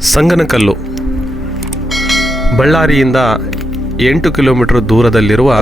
ಸಂಗನಕಲ್ಲು. ಬಳ್ಳಾರಿಯಿಂದ ಎಂಟು ಕಿಲೋಮೀಟರ್ ದೂರದಲ್ಲಿರುವ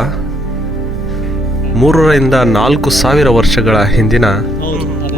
ಮೂರರಿಂದ ನಾಲ್ಕು ಸಾವಿರ ವರ್ಷಗಳ ಹಿಂದಿನ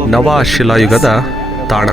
ನವ ಶಿಲಾಯುಗದ ತಾಣ.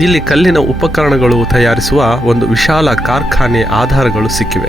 ಇಲ್ಲಿ ಕಲ್ಲಿನ ಉಪಕರಣಗಳು ತಯಾರಿಸುವ ಒಂದು ವಿಶಾಲ ಕಾರ್ಖಾನೆ ಆಧಾರಗಳು ಸಿಕ್ಕಿವೆ.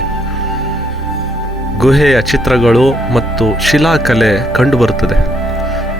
ಗುಹೆಯ ಚಿತ್ರಗಳು ಮತ್ತು ಶಿಲಾಕಲೆ ಕಂಡುಬರುತ್ತದೆ.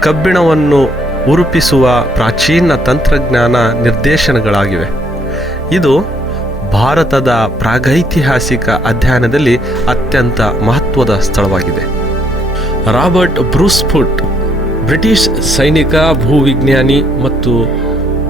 ಕಬ್ಬಿಣವನ್ನು ಉರುಪಿಸುವ ಪ್ರಾಚೀನ ತಂತ್ರಜ್ಞಾನ ನಿರ್ದೇಶನಗಳಾಗಿವೆ. ಇದು ಭಾರತದ ಪ್ರಾಗೈತಿಹಾಸಿಕ ಅಧ್ಯಯನದಲ್ಲಿ ಅತ್ಯಂತ ಮಹತ್ವದ ಸ್ಥಳವಾಗಿದೆ. ರಾಬರ್ಟ್ ಬ್ರೂಸ್ಫುಟ್ ಬ್ರಿಟಿಷ್ ಸೈನಿಕ ಭೂವಿಜ್ಞಾನಿ ಮತ್ತು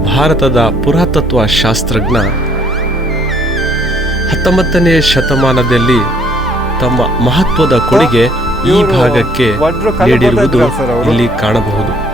ಭಾರತದ ಪುರಾತತ್ವ ಶಾಸ್ತ್ರಜ್ಞ ಹತ್ತೊಂಬತ್ತನೇ ಶತಮಾನದಲ್ಲಿ ತಮ್ಮ ಮಹತ್ವದ ಕೊಡುಗೆ ಈ ಭಾಗಕ್ಕೆ ನೀಡಿರುವುದು. ಇಲ್ಲಿ ಕಾಣಬಹುದು.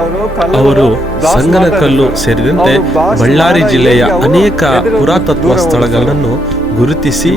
ಅವರು ಅವರು ಸಂಗನಕಲ್ಲು ಸೇರಿದಂತೆ ಬಳ್ಳಾರಿ ಜಿಲ್ಲೆಯ ಅನೇಕ ಪುರಾತತ್ವ ಸ್ಥಳಗಳನ್ನು ಗುರುತಿಸಿ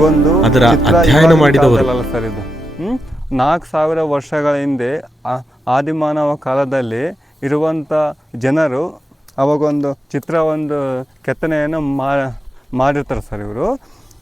ಅದರ ಅಧ್ಯಯನ ಮಾಡಿದವರು. ನಾಲ್ಕು ಸಾವಿರ ವರ್ಷಗಳ ಹಿಂದೆ ಆದಿಮಾನವ ಕಾಲದಲ್ಲಿ ಇರುವಂಥ ಜನರು ಅವಾಗೊಂದು ಚಿತ್ರ ಒಂದು ಕೆತ್ತನೆಯನ್ನು ಮಾಡಿರ್ತಾರೆ ಸರ್ ಇವರು.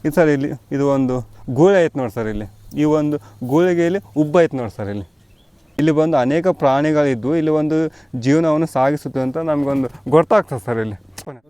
ಇದು ಸರ್ ಇಲ್ಲಿ ಇದು ಒಂದು ಗೂಳೆ ಐತೆ ನೋಡಿ ಸರ್ ಇಲ್ಲಿ. ಈ ಒಂದು ಗೂಳಿಗೆ ಇಲ್ಲಿ ಉಬ್ಬ ಐತೆ ನೋಡಿ ಸರ್ ಇಲ್ಲಿ. ಇಲ್ಲಿ ಬಂದು ಅನೇಕ ಪ್ರಾಣಿಗಳಿದ್ದು ಇಲ್ಲಿ ಒಂದು ಜೀವನವನ್ನು ಸಾಗಿಸುತ್ತೆ ಅಂತ ನಮಗೊಂದು ಗೊತ್ತಾಗ್ತದೆ ಸರ್ ಇಲ್ಲಿ.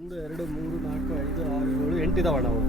ಒಂದು ಎರಡು ಮೂರು ನಾಲ್ಕು ಐದು ಆರು ಏಳು ಎಂಟಿದಾವಣ ಅವು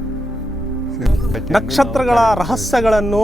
ನಕ್ಷತ್ರಗಳ ರಹಸ್ಯಗಳನ್ನು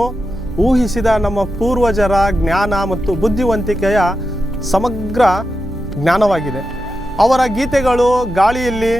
ಊಹಿಸಿದ ನಮ್ಮ ಪೂರ್ವಜರ ಜ್ಞಾನ ಮತ್ತು ಬುದ್ಧಿವಂತಿಕೆಯ ಸಮಗ್ರ ಜ್ಞಾನವಾಗಿದೆ. ಅವರ ಗೀತೆಗಳು ಗಾಳಿಯಲ್ಲಿ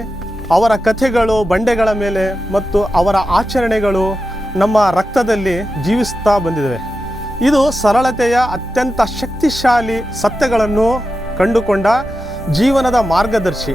ಅವರ ಕಥೆಗಳು ಬಂಡೆಗಳ ಮೇಲೆ ಮತ್ತು ಅವರ ಆಚರಣೆಗಳು ನಮ್ಮ ರಕ್ತದಲ್ಲಿ ಜೀವಿಸ್ತಾ ಬಂದಿವೆ. ಇದು ಸರಳತೆಯ ಅತ್ಯಂತ ಶಕ್ತಿಶಾಲಿ ಸತ್ಯಗಳನ್ನು ಕಂಡುಕೊಂಡ ಜೀವನದ ಮಾರ್ಗದರ್ಶಿ.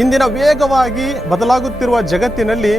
ಇಂದಿನ ವೇಗವಾಗಿ ಬದಲಾಗುತ್ತಿರುವ ಜಗತ್ತಿನಲ್ಲಿ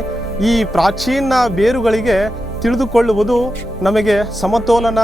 ಈ ಪ್ರಾಚೀನ ಬೇರುಗಳಿಗೆ ತಿಳಿದುಕೊಳ್ಳುವುದು ನಮಗೆ ಸಮತೋಲನ,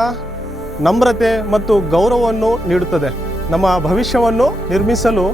ನಮ್ರತೆ ಮತ್ತು ಗೌರವವನ್ನು ನೀಡುತ್ತದೆ. ನಮ್ಮ ಭವಿಷ್ಯವನ್ನು ನಿರ್ಮಿಸಲು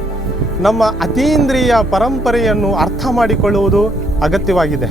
ನಮ್ಮ ಅತೀಂದ್ರಿಯ ಪರಂಪರೆಯನ್ನು ಅರ್ಥ ಮಾಡಿಕೊಳ್ಳುವುದು ಅಗತ್ಯವಾಗಿದೆ.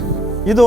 ಇದು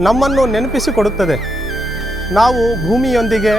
ನಮ್ಮನ್ನು ನೆನಪಿಸಿಕೊಡುತ್ತದೆ. ನಾವು ಭೂಮಿಯೊಂದಿಗೆ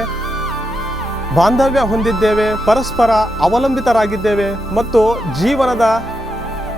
ಬಾಂಧವ್ಯ ಹೊಂದಿದ್ದೇವೆ, ಪರಸ್ಪರ ಅವಲಂಬಿತರಾಗಿದ್ದೇವೆ ಮತ್ತು ಜೀವನದ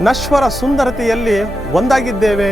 ನಶ್ವರ ಸುಂದರತೆಯಲ್ಲಿ ಒಂದಾಗಿದ್ದೇವೆ.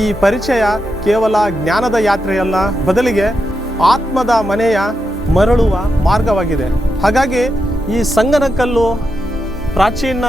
ಈ ಪರಿಚಯ ಕೇವಲ ಜ್ಞಾನದ ಯಾತ್ರೆಯಲ್ಲ, ಬದಲಿಗೆ ಆತ್ಮದ ಮನೆಯ ಮರಳುವ ಮಾರ್ಗವಾಗಿದೆ. ಹಾಗಾಗಿ ಈ ಸಂಗನಕಲ್ಲು ಪ್ರಾಚೀನ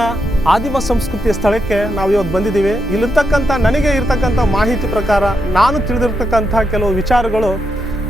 ಆದಿಮ ಸಂಸ್ಕೃತಿಯ ಸ್ಥಳಕ್ಕೆ ನಾವು ಇವತ್ತು ಬಂದಿದ್ದೀವಿ. ಇಲ್ಲಿರ್ತಕ್ಕಂಥ, ನನಗೆ ಇರ್ತಕ್ಕಂಥ ಮಾಹಿತಿ ಪ್ರಕಾರ, ನಾನು ತಿಳಿದಿರ್ತಕ್ಕಂಥ ಕೆಲವು ವಿಚಾರಗಳು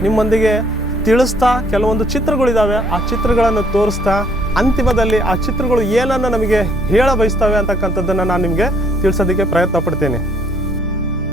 ನಿಮ್ಮೊಂದಿಗೆ ತಿಳಿಸ್ತಾ ಕೆಲವೊಂದು ಚಿತ್ರಗಳಿದ್ದಾವೆ ಆ ಚಿತ್ರಗಳನ್ನು ತೋರಿಸ್ತಾ ಅಂತಿಮದಲ್ಲಿ ಆ ಚಿತ್ರಗಳು ಏನನ್ನು ನಮಗೆ ಹೇಳ ಬಯಸ್ತವೆ ಅಂತಕ್ಕಂಥದ್ದನ್ನು ನಾನು ನಿಮಗೆ ತಿಳಿಸೋದಕ್ಕೆ ಪ್ರಯತ್ನ ಪಡ್ತೇನೆ.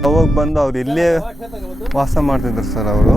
ಅವಾಗ ಬಂದು ಅವ್ರು ಇಲ್ಲೇ ವಾಸ ಮಾಡ್ತಿದ್ರು ಸರ್ ಅವರು.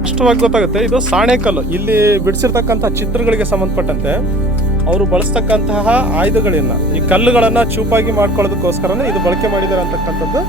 ಸ್ಪಷ್ಟವಾಗಿ ಗೊತ್ತಾಗುತ್ತೆ ಇದು ಸಾಣೆಕಲ್ಲು ಇಲ್ಲಿ ಬಿಡಿಸಿರ್ತಕ್ಕಂಥ ಚಿತ್ರಗಳಿಗೆ ಸಂಬಂಧಪಟ್ಟಂತೆ ಅವರು ಬಳಸ್ತಕ್ಕಂತಹ ಆಯುಧಗಳನ್ನ ಈ ಕಲ್ಲುಗಳನ್ನ ಚೂಪಾಗಿ ಮಾಡ್ಕೊಳ್ಳೋದಕ್ಕೋಸ್ಕರನೇ ಇದು ಬಳಕೆ ಮಾಡಿದ್ದಾರೆ ಅಂತಕ್ಕಂಥದ್ದು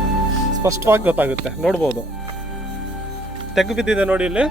ಸ್ಪಷ್ಟವಾಗಿ ಗೊತ್ತಾಗುತ್ತೆ. ನೋಡ್ಬೋದು. ತೆಗ್ಗು ಬಿದ್ದಿದೆ ನೋಡಿ ಇಲ್ಲಿ.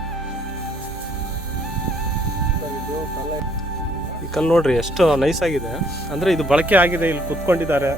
ಈ ಕಲ್ಲು ನೋಡ್ರಿ ಎಷ್ಟು ನೈಸ್ ಆಗಿದೆ. ಅಂದ್ರೆ ಇದು ಬಳಕೆ ಆಗಿದೆ ಇಲ್ಲಿ ಕುತ್ಕೊಂಡಿದ್ದಾರೆ.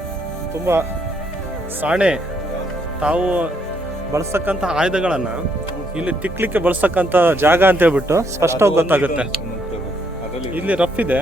ತುಂಬಾ ಸಾಣೆ. ತಾವು ಬಳಸ್ತಕ್ಕಂಥ ಆಯುಧಗಳನ್ನ ಇಲ್ಲಿ ತಿಕ್ಲಿಕ್ಕೆ ಬಳಸ್ತಕ್ಕಂಥ ಜಾಗ ಅಂತ ಹೇಳ್ಬಿಟ್ಟು ಸ್ಪಷ್ಟವಾಗಿ ಗೊತ್ತಾಗುತ್ತೆ. ಇಲ್ಲಿ ರಫ್ ಇದೆ.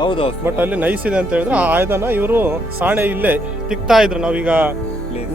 ಹೌದೌದು. ಬಟ್ ಅಲ್ಲಿ ನೈಸ್ ಇದೆ ಅಂತ ಹೇಳಿದ್ರೆ ಆ ಆಯುಧನ ಇವರು ಸಾಣೆ ಇಲ್ಲೇ ತಿಕ್ತಾ ಇದ್ರು. ನಾವೀಗ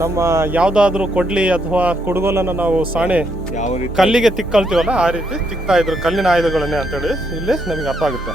ನಮ್ಮ ಯಾವ್ದಾದ್ರು ಕೊಡ್ಲಿ ಅಥವಾ ಕುಡುಗೋಲನ್ನ ನಾವು ಸಾಣೆ ಯಾವ ರೀತಿ? ಕಲ್ಲಿಗೆ ತಿಕ್ಕಲ್ತೀವಲ್ಲ ಆ ರೀತಿ ತಿಕ್ತಾ ಇದ್ರು ಕಲ್ಲಿನ ಆಯುಧಗಳನ್ನೇ ಅಂತೇಳಿ ಇಲ್ಲಿ ನಮಗೆ ಅರ್ಥ ಆಗುತ್ತೆ.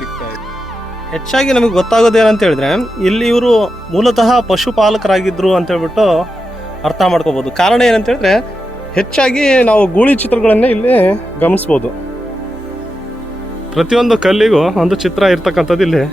ಹೆಚ್ಚಾಗಿ ನಮಗೆ ಗೊತ್ತಾಗೋದು ಏನಂತ ಹೇಳಿದ್ರೆ ಇಲ್ಲಿ ಇವರು ಮೂಲತಃ ಪಶುಪಾಲಕರಾಗಿದ್ರು ಅಂತ ಹೇಳ್ಬಿಟ್ಟು ಅರ್ಥ ಮಾಡ್ಕೋಬಹುದು ಕಾರಣ ಏನಂತ ಹೇಳಿದ್ರೆ ಹೆಚ್ಚಾಗಿ ನಾವು ಗೂಳಿ ಚಿತ್ರಗಳನ್ನೇ ಇಲ್ಲಿ ಗಮನಿಸ್ಬೋದು. ಪ್ರತಿಯೊಂದು ಕಲ್ಲಿಗೂ ಒಂದು ಚಿತ್ರ ಇರ್ತಕ್ಕಂಥದ್ದು ಇಲ್ಲಿ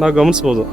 ನಾವು ಗಮನಿಸ್ಬೋದು.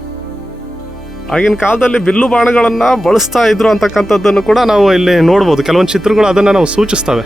ಆಗಿನ ಕಾಲದಲ್ಲಿ ಬಿಲ್ಲು ಬಾಣಗಳನ್ನು ಬಳಸ್ತಾ ಇದ್ರು ಅಂತಕ್ಕಂಥದ್ದನ್ನು ಕೂಡ ನಾವು ಇಲ್ಲಿ ನೋಡ್ಬೋದು. ಕೆಲವೊಂದು ಚಿತ್ರಗಳು ಅದನ್ನು ನಾವು ಸೂಚಿಸ್ತವೆ.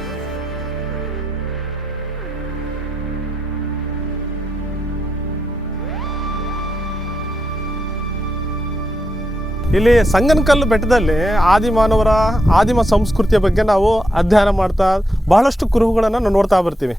ಇಲ್ಲಿ ಸಂಗನಕಲ್ಲು ಬೆಟ್ಟದಲ್ಲಿ ಆದಿಮಾನವರ ಆದಿಮ ಸಂಸ್ಕೃತಿಯ ಬಗ್ಗೆ ನಾವು ಅಧ್ಯಯನ ಮಾಡ್ತಾ ಬಹಳಷ್ಟು ಕುರುಹುಗಳನ್ನು ನಾವು ನೋಡ್ತಾ ಬರ್ತೀವಿ.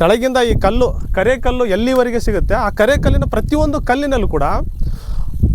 ತಳಗಿಂದ ಈ ಕಲ್ಲು, ಕರೆ ಕಲ್ಲು ಎಲ್ಲಿವರೆಗೆ ಸಿಗುತ್ತೆ? ಆ ಕರೆ ಕಲ್ಲಿನ ಪ್ರತಿಯೊಂದು ಕಲ್ಲಿನಲ್ಲೂ ಕೂಡ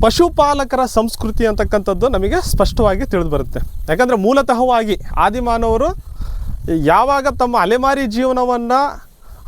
ಪಶುಪಾಲಕರ ಸಂಸ್ಕೃತಿ ಅಂತಕ್ಕಂಥದ್ದು ನಮಗೆ ಸ್ಪಷ್ಟವಾಗಿ ತಿಳಿದು ಬರುತ್ತೆ. ಯಾಕಂದರೆ ಮೂಲತಃವಾಗಿ ಆದಿಮಾನವರು ಯಾವಾಗ ತಮ್ಮ ಅಲೆಮಾರಿ ಜೀವನವನ್ನು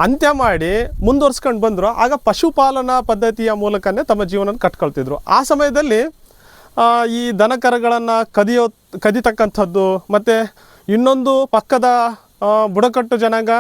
ಅಂತ್ಯ ಮಾಡಿ ಮುಂದುವರ್ಸ್ಕೊಂಡು ಬಂದರು, ಆಗ ಪಶುಪಾಲನಾ ಪದ್ಧತಿಯ ಮೂಲಕನೇ ತಮ್ಮ ಜೀವನ ಕಟ್ಕೊಳ್ತಿದ್ರು. ಆ ಸಮಯದಲ್ಲಿ ಈ ದನಕರಗಳನ್ನು ಕದಿಯೋ, ಕದಿತಕ್ಕಂಥದ್ದು, ಮತ್ತು ಇನ್ನೊಂದು ಪಕ್ಕದ ಬುಡಕಟ್ಟು ಜನಾಂಗ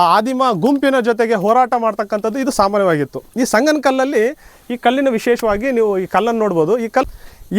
ಆ ಆದಿಮ ಗುಂಪಿನ ಜೊತೆಗೆ ಹೋರಾಟ ಮಾಡ್ತಕ್ಕಂಥದ್ದು ಇದು ಸಾಮಾನ್ಯವಾಗಿತ್ತು. ಈ ಸಂಗನ ಕಲ್ಲಲ್ಲಿ ಈ ಕಲ್ಲಿನ ವಿಶೇಷವಾಗಿ ನೀವು ಈ ಕಲ್ಲನ್ನು ನೋಡ್ಬೋದು. ಈ ಕಲ್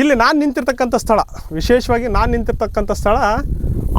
ಇಲ್ಲಿ ನಾನು ನಿಂತಿರ್ತಕ್ಕಂಥ ಸ್ಥಳ, ವಿಶೇಷವಾಗಿ ನಾನು ನಿಂತಿರ್ತಕ್ಕಂಥ ಸ್ಥಳ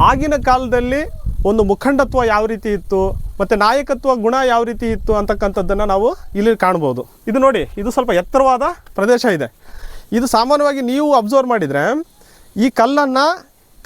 ಆಗಿನ ಕಾಲದಲ್ಲಿ ಒಂದು ಮುಖಂಡತ್ವ ಯಾವ ರೀತಿ ಇತ್ತು, ಮತ್ತು ನಾಯಕತ್ವ ಗುಣ ಯಾವ ರೀತಿ ಇತ್ತು ಅಂತಕ್ಕಂಥದ್ದನ್ನು ನಾವು ಇಲ್ಲಿ ಕಾಣ್ಬೋದು. ಇದು ನೋಡಿ, ಇದು ಸ್ವಲ್ಪ ಎತ್ತರವಾದ ಪ್ರದೇಶ ಇದೆ. ಇದು ಸಾಮಾನ್ಯವಾಗಿ ನೀವು ಅಬ್ಸರ್ವ್ ಮಾಡಿದರೆ ಈ ಕಲ್ಲನ್ನು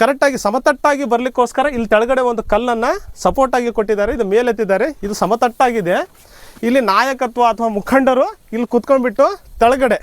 ಕರೆಕ್ಟಾಗಿ ಸಮತಟ್ಟಾಗಿ ಬರಲಿಕ್ಕೋಸ್ಕರ ಇಲ್ಲಿ ತೆಳಗಡೆ ಒಂದು ಕಲ್ಲನ್ನು ಸಪೋರ್ಟಾಗಿ ಕೊಟ್ಟಿದ್ದಾರೆ. ಇದು ಮೇಲೆತ್ತಿದ್ದಾರೆ. ಇದು ಸಮತಟ್ಟಾಗಿದೆ. ಇಲ್ಲಿ ನಾಯಕತ್ವ ಅಥವಾ ಮುಖಂಡರು ಇಲ್ಲಿ ಕುತ್ಕೊಂಡ್ಬಿಟ್ಟು ತೆಳಗಡೆ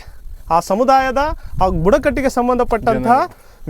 ಆ ಸಮುದಾಯದ ಆ ಬುಡಕಟ್ಟಿಗೆ ಸಂಬಂಧಪಟ್ಟಂತಹ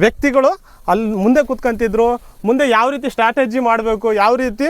ವ್ಯಕ್ತಿಗಳು ಅಲ್ಲಿ ಮುಂದೆ ಕುತ್ಕೊಂತಿದ್ರು. ಮುಂದೆ ಯಾವ ರೀತಿ ಸ್ಟ್ರಾಟಜಿ ಮಾಡಬೇಕು ಯಾವ ರೀತಿ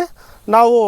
ನಾವು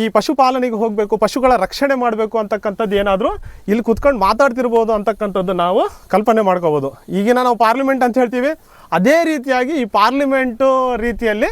ಈ ಪಶುಪಾಲನೆಗೆ ಹೋಗಬೇಕು ಪಶುಗಳ ರಕ್ಷಣೆ ಮಾಡಬೇಕು ಅಂತಕ್ಕಂಥದ್ದು ಏನಾದರೂ ಇಲ್ಲಿ ಕುತ್ಕೊಂಡು ಮಾತಾಡ್ತಿರ್ಬೋದು ಅಂತಕ್ಕಂಥದ್ದು ನಾವು ಕಲ್ಪನೆ ಮಾಡ್ಕೋಬೋದು. ಈಗಿನ ನಾವು ಪಾರ್ಲಿಮೆಂಟ್ ಅಂತ ಹೇಳ್ತೀವಿ. ಅದೇ ರೀತಿಯಾಗಿ ಈ ಪಾರ್ಲಿಮೆಂಟು ರೀತಿಯಲ್ಲಿ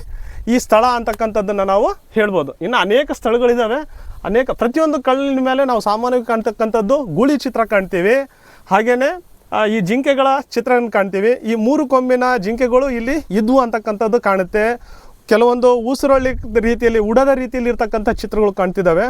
ಈ ಸ್ಥಳ ಅಂತಕ್ಕಂಥದ್ದನ್ನು ನಾವು ಹೇಳ್ಬೋದು. ಇನ್ನು ಅನೇಕ ಸ್ಥಳಗಳಿದ್ದಾವೆ ಅನೇಕ ಪ್ರತಿಯೊಂದು ಕಲ್ಲಿನ ಮೇಲೆ ನಾವು ಸಾಮಾನ್ಯವಾಗಿ ಕಾಣ್ತಕ್ಕಂಥದ್ದು ಗೂಳಿ ಚಿತ್ರ ಕಾಣ್ತೀವಿ. ಹಾಗೆಯೇ ಈ ಜಿಂಕೆಗಳ ಚಿತ್ರವನ್ನು ಕಾಣ್ತೀವಿ. ಈ ಮೂರು ಕೊಂಬಿನ ಜಿಂಕೆಗಳು ಇಲ್ಲಿ ಇದ್ವು ಅಂತಕ್ಕಂಥದ್ದು ಕಾಣುತ್ತೆ. ಕೆಲವೊಂದು ಉಸಿರಳ್ಳಿ ರೀತಿಯಲ್ಲಿ, ಉಡದ ರೀತಿಯಲ್ಲಿ ಇರ್ತಕ್ಕಂಥ ಚಿತ್ರಗಳು ಕಾಣ್ತಿದ್ದಾವೆ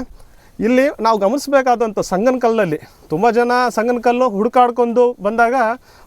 ಇಲ್ಲಿ ನಾವು ಗಮನಿಸಬೇಕಾದಂಥ ಸಂಗನ ಕಲ್ಲಲ್ಲಿ, ತುಂಬ ಜನ ಸಂಗನಕಲ್ಲು ಹುಡುಕಾಡ್ಕೊಂಡು ಬಂದಾಗ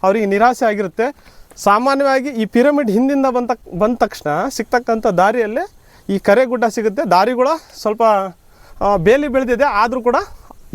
ಅವರಿಗೆ ನಿರಾಸೆ ಆಗಿರುತ್ತೆ. ಸಾಮಾನ್ಯವಾಗಿ ಈ ಪಿರಮಿಡ್ ಹಿಂದಿಂದ ಬಂದ ಬಂದ ತಕ್ಷಣ ಸಿಗ್ತಕ್ಕಂಥ ದಾರಿಯಲ್ಲಿ ಈ ಕರೆಗುಡ್ಡ ಸಿಗುತ್ತೆ. ದಾರಿಗಳ ಸ್ವಲ್ಪ ಬೇಲಿ ಬೆಳೆದಿದೆ, ಆದರೂ ಕೂಡ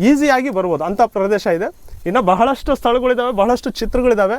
ಈಸಿಯಾಗಿ ಬರ್ಬೋದು. ಅಂಥ ಪ್ರದೇಶ ಇದೆ. ಇನ್ನು ಬಹಳಷ್ಟು ಸ್ಥಳಗಳಿದ್ದಾವೆ ಬಹಳಷ್ಟು ಚಿತ್ರಗಳಿದ್ದಾವೆ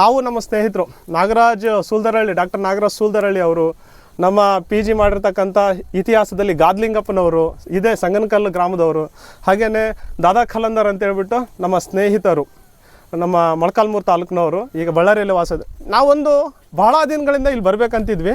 ನಾವು ನಮ್ಮ ಸ್ನೇಹಿತರು ನಾಗರಾಜ್ ಸೂಲ್ದರಹಳ್ಳಿ, ಡಾಕ್ಟರ್ ನಾಗರಾಜ್ ಸೂಲ್ದರಹಳ್ಳಿ ಅವರು, ನಮ್ಮ ಪಿ ಜಿ ಮಾಡಿರ್ತಕ್ಕಂಥ ಇತಿಹಾಸದಲ್ಲಿ ಗಾದ್ಲಿಂಗಪ್ಪನವರು, ಇದೇ ಸಂಗನಕಲ್ಲು ಗ್ರಾಮದವರು ಹಾಗೆಯೇ ದಾದಾ ಖಲಂದರ್ ಅಂತ ಹೇಳ್ಬಿಟ್ಟು ನಮ್ಮ ಸ್ನೇಹಿತರು. ನಮ್ಮ ಮೊಳಕಾಲ್ಮೂರು ತಾಲೂಕಿನವರು ಈಗ ಬಳ್ಳಾರಿಯಲ್ಲಿ ವಾಸದ ನಾವೊಂದು ಬಹಳ ದಿನಗಳಿಂದ ಇಲ್ಲಿ ಬರಬೇಕಂತಿದ್ವಿ.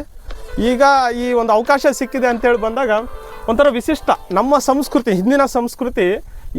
ಈಗ ಈ ಒಂದು ಅವಕಾಶ ಸಿಕ್ಕಿದೆ ಅಂತೇಳಿ ಬಂದಾಗ ಒಂಥರ ವಿಶಿಷ್ಟ. ನಮ್ಮ ಸಂಸ್ಕೃತಿ, ಹಿಂದಿನ ಸಂಸ್ಕೃತಿ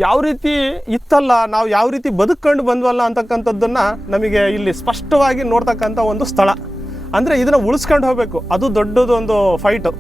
ಯಾವ ರೀತಿ ಇತ್ತಲ್ಲ, ನಾವು ಯಾವ ರೀತಿ ಬದುಕೊಂಡು ಬಂದ್ವಲ್ಲ ಅಂತಕ್ಕಂಥದ್ದನ್ನು ನಮಗೆ ಇಲ್ಲಿ ಸ್ಪಷ್ಟವಾಗಿ ನೋಡ್ತಕ್ಕಂಥ ಒಂದು ಸ್ಥಳ. ಅಂದರೆ ಇದನ್ನು ಉಳಿಸ್ಕೊಂಡು ಹೋಗಬೇಕು. ಅದು ದೊಡ್ಡದೊಂದು ಫೈಟು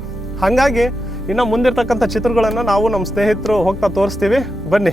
ಹಾಗಾಗಿ ಇನ್ನು ಮುಂದಿರ್ತಕ್ಕಂಥ ಚಿತ್ರಗಳನ್ನು ನಾವು ನಮ್ಮ ಸ್ನೇಹಿತರು ಹೋಗ್ತಾ ತೋರಿಸ್ತೀವಿ. ಬನ್ನಿ.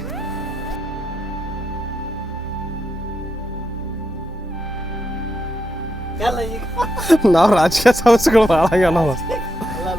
ನಾವು ರಾಜಕೀಯ ಸಮಸ್ಯೆಗಳು ನಾವು ಅಲ್ಲ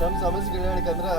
ನಮ್ಮ ಸಮಸ್ಯೆಗಳು ಹೇಳ್ಕಂದ್ರೆ.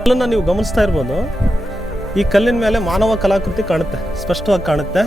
ಕಲ್ಲನ್ನು ನೀವು ಗಮನಿಸ್ತಾ ಇರ್ಬೋದು. ಈ ಕಲ್ಲಿನ ಮೇಲೆ ಮಾನವ ಕಲಾಕೃತಿ ಕಾಣುತ್ತೆ. ಸ್ಪಷ್ಟವಾಗಿ ಕಾಣುತ್ತೆ.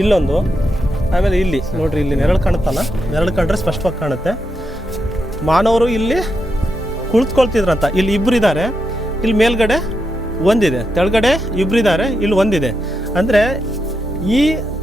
ಇಲ್ಲೊಂದು ಆಮೇಲೆ ಇಲ್ಲಿ ನೋಡ್ರಿ ಇಲ್ಲಿ ನೆರಳು ಕಾಣುತ್ತಲ್ಲ? ನೆರಳು ಕಂಡ್ರೆ ಸ್ಪಷ್ಟವಾಗಿ ಕಾಣುತ್ತೆ. ಮಾನವರು ಇಲ್ಲಿ ಕುಳಿತುಕೊಳ್ತಿದ್ರಂತ. ಇಲ್ಲಿ ಇಬ್ಬರು ಇದ್ದಾರೆ ಇಲ್ಲಿ ಮೇಲ್ಗಡೆ ಒಂದಿದೆ. ತೆಳಗಡೆ ಇಬ್ಬರು ಇದ್ದಾರೆ ಇಲ್ಲಿ ಒಂದಿದೆ. ಅಂದರೆ ಈ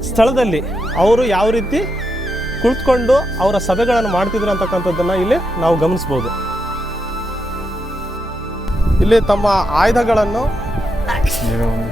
ಸ್ಥಳದಲ್ಲಿ ಅವರು ಯಾವ ರೀತಿ ಕುಳಿತುಕೊಂಡು ಅವರ ಸಭೆಗಳನ್ನು ಮಾಡ್ತಿದ್ರು ಅಂತಕ್ಕಂಥದ್ದನ್ನು ಇಲ್ಲಿ ನಾವು ಗಮನಿಸ್ಬೋದು. ಇಲ್ಲಿ ತಮ್ಮ ಆಯುಧಗಳನ್ನು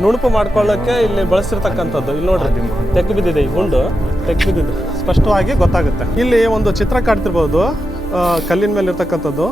ನುಣುಪು ಮಾಡ್ಕೊಳ್ಳೋಕೆ ಇಲ್ಲಿ ಬಳಸಿರ್ತಕ್ಕಂಥದ್ದು ಇಲ್ಲಿ ನೋಡ್ರಿ, ತೆಗ್ಗು ಬಿದ್ದಿದೆ ಈ ಗುಂಡು, ತೆಗ್ಗು ಬಿದ್ದಿದೆ. ಸ್ಪಷ್ಟವಾಗಿ ಗೊತ್ತಾಗುತ್ತೆ. ಇಲ್ಲಿ ಒಂದು ಚಿತ್ರ ಕಾಣ್ತಿರ್ಬೋದು ಕಲ್ಲಿನ ಮೇಲೆ ಇರ್ತಕ್ಕಂಥದ್ದು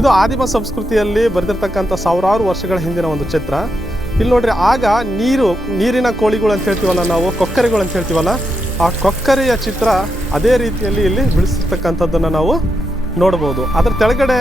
ಇದು ಆದಿಮ ಸಂಸ್ಕೃತಿಯಲ್ಲಿ ಬರೆದಿರ್ತಕ್ಕಂಥ ಸಾವಿರಾರು ವರ್ಷಗಳ ಹಿಂದಿನ ಒಂದು ಚಿತ್ರ. ಇಲ್ಲಿ ನೋಡ್ರಿ, ಆಗ ನೀರು, ನೀರಿನ ಕೋಳಿಗಳು ಅಂತ ಹೇಳ್ತೀವಲ್ಲ ನಾವು, ಕೊಕ್ಕರೆಗಳು ಅಂತ ಹೇಳ್ತೀವಲ್ಲ, ಆ ಕೊಕ್ಕರೆಯ ಚಿತ್ರ ಅದೇ ರೀತಿಯಲ್ಲಿ ಇಲ್ಲಿ ಬಿಡಿಸಿರ್ತಕ್ಕಂಥದ್ದನ್ನು ನಾವು ನೋಡ್ಬೋದು. ಅದರ ತೆಳಗಡೆ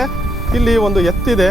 ಇಲ್ಲಿ ಒಂದು ಎತ್ತಿದೆ,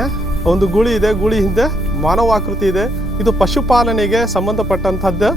ಒಂದು ಗುಳಿ ಇದೆ, ಗುಳಿ ಹಿಂದೆ ಮಾನವಾಕೃತಿ ಇದೆ. ಇದು ಪಶುಪಾಲನೆಗೆ ಸಂಬಂಧಪಟ್ಟಂಥದ್ದು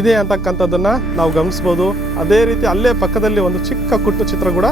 ಇದೆ ಅಂತಕ್ಕಂಥದ್ದನ್ನು ನಾವು ಗಮನಿಸ್ಬೋದು. ಅದೇ ರೀತಿ ಅಲ್ಲೇ ಪಕ್ಕದಲ್ಲಿ ಒಂದು ಚಿಕ್ಕ ಕುಟ್ಟು ಚಿತ್ರ ಕೂಡ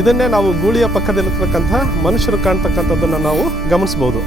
ಇದನ್ನೇ ನಾವು ಗೂಳಿಯ ಪಕ್ಕದಲ್ಲಿರ್ತಕ್ಕಂಥ ಮನುಷ್ಯರು ಕಾಣ್ತಕ್ಕಂಥದ್ದನ್ನು ನಾವು ಗಮನಿಸ್ಬೋದು.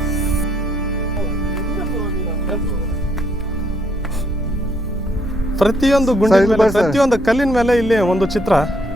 ಪ್ರತಿಯೊಂದು ಗುಂಡಿನ ಮೇಲೆ ಪ್ರತಿಯೊಂದು ಕಲ್ಲಿನ ಮೇಲೆ ಇಲ್ಲಿ ಒಂದು ಚಿತ್ರ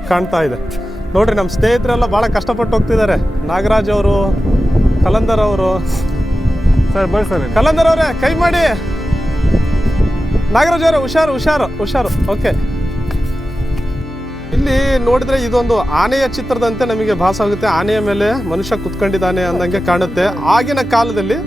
ಕಾಣ್ತಾ ಇದೆ. ನೋಡ್ರಿ ನಮ್ಮ ಸ್ನೇಹಿತರೆಲ್ಲ ಭಾಳ ಕಷ್ಟಪಟ್ಟು ಹೋಗ್ತಿದ್ದಾರೆ. ನಾಗರಾಜ್ ಅವರು ಕಲಂದರ್ ಅವರು. ಸರ್ ಕಲಂದರ್ ಅವರೇ ಕೈ ಮಾಡಿ. ನಾಗರಾಜ್ ಅವರೇ ಹುಷಾರು ಹುಷಾರು ಹುಷಾರು. ಓಕೆ. ಇಲ್ಲಿ ನೋಡಿದ್ರೆ ಇದೊಂದು ಆನೆಯ ಚಿತ್ರದಂತೆ ನಮಗೆ ಭಾಸ ಆಗುತ್ತೆ ಆನೆಯ ಮೇಲೆ ಮನುಷ್ಯ ಕುತ್ಕೊಂಡಿದ್ದಾನೆ ಅಂದಂಗೆ ಕಾಣುತ್ತೆ. ಆಗಿನ ಕಾಲದಲ್ಲಿ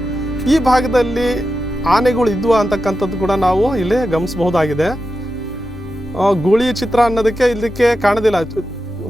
ಈ ಭಾಗದಲ್ಲಿ ಆನೆಗಳು ಇದ್ವು ಅಂತಕ್ಕಂಥದ್ದು ಕೂಡ ನಾವು ಇಲ್ಲಿ ಗಮನಿಸಬಹುದಾಗಿದೆ. ಗೂಳಿ ಚಿತ್ರ ಅನ್ನೋದಕ್ಕೆ ಇದಕ್ಕೆ ಕಾಣೋದಿಲ್ಲ.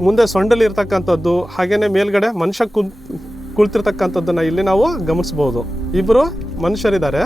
ಮುಂದೆ ಸೊಂಡಲ್ಲಿ ಇರ್ತಕ್ಕಂಥದ್ದು ಹಾಗೇನೆ ಮೇಲ್ಗಡೆ ಮನುಷ್ಯ ಕುಳಿತಿರ್ತಕ್ಕಂಥದ್ದನ್ನ ಇಲ್ಲಿ ನಾವು ಗಮನಿಸ್ಬೋದು. ಇಬ್ಬರು ಮನುಷ್ಯರಿದ್ದಾರೆ.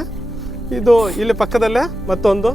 ಇದು ಇಲ್ಲಿ ಪಕ್ಕದಲ್ಲೇ ಮತ್ತೊಂದು.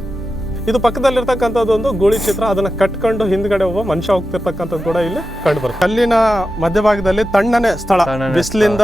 ಇದು ಪಕ್ಕದಲ್ಲಿರ್ತಕ್ಕಂಥದ್ದು ಒಂದು ಗೂಳಿ ಚಿತ್ರ. ಅದನ್ನ ಕಟ್ಕೊಂಡು ಹಿಂದ್ಗಡೆ ಒಬ್ಬ ಮನುಷ್ಯ ಹೋಗ್ತಿರ್ತಕ್ಕಂಥದ್ದು ಕೂಡ ಇಲ್ಲಿ ಕಂಡು ಬರುತ್ತೆ ಕಲ್ಲಿನ ಮಧ್ಯಭಾಗದಲ್ಲಿ ತಣ್ಣನೆ ಸ್ಥಳ. ಬಿಸಿಲಿಂದ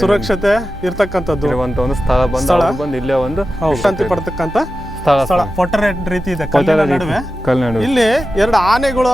ಸುರಕ್ಷತೆ ಇರ್ತಕ್ಕಂಥದ್ದು. ಸ್ಥಳ. ಬಂದು ಇಲ್ಲೇ ಒಂದು ಶಾಂತಿ ಪಡ್ತಕ್ಕಂಥ ಸ್ಥಳ ರೀತಿ ಇದೆ? ಕಲ್ಲಿನ ನಡುವೆ? ಕಲ್ನಾಡು ಇಲ್ಲಿ ಎರಡು ಆನೆಗಳ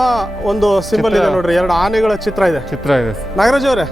ಒಂದು ಸಿಂಬಲ್ ಇದೆ ನೋಡ್ರಿ. ಎರಡು ಆನೆಗಳ ಚಿತ್ರ ಇದೆ. ಚಿತ್ರ ಇದೆ ನಾಗರಾಜ್ ಅವರೇ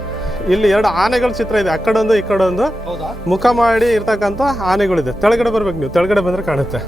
ಇಲ್ಲಿ ಎರಡು ಆನೆಗಳ ಚಿತ್ರ ಇದೆ. ಆ ಕಡೆ ಒಂದು ಈ ಕಡೊಂದು ಒಂದು ಮುಖ ಮಾಡಿ ಇರ್ತಕ್ಕಂತ ಆನೆಗಳಿದೆ. ತೆಳಗಡೆ ಬರ್ಬೇಕು ನೀವು. ತೆಳಗಡೆ ಬಂದ್ರೆ ಕಾಣುತ್ತೆ.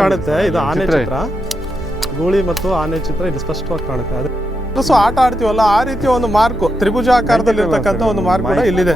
ಕಾಣುತ್ತೆ. ಇದು ಆನೆ ಚಿತ್ರ ಚಿತ್ರ. ಗೂಳಿ ಮತ್ತು ಆನೆ ಚಿತ್ರ ಇದು ಸ್ಪಷ್ಟವಾಗಿ ಕಾಣುತ್ತೆ. ಅದು ಸೊ ಆಟ ಆಡ್ತೀವಲ್ಲ ಆ ರೀತಿ ಒಂದು ಮಾರ್ಕು ತ್ರಿಭುಜಾಕಾರದಲ್ಲಿ ಇರ್ತಕ್ಕಂಥ ಒಂದು ಮಾರ್ಕ್ ಕೂಡ ಇಲ್ಲಿದೆ.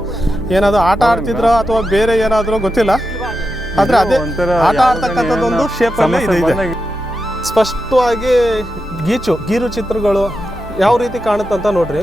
ಏನಾದ್ರು ಆಟ ಆಡ್ತಿದ್ರ ಅಥವಾ ಬೇರೆ ಏನಾದ್ರೂ ಗೊತ್ತಿಲ್ಲ? ಆದ್ರೆ ಅದೇ ಆಟ ಆಡ್ತಕ್ಕಂಥದ್ದು ಒಂದು ಶೇಪ್ ಇದೆ. ಸ್ಪಷ್ಟವಾಗಿ ಗೀಚು ಗೀರು ಚಿತ್ರಗಳು ಯಾವ ರೀತಿ ಕಾಣುತ್ತಂತ ನೋಡ್ರಿ.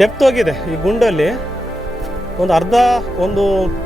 ಡೆಪ್ತ್ ಹೋಗಿದೆ ಈ ಗುಂಡಲ್ಲಿ. ಒಂದು ಅರ್ಧ ಒಂದು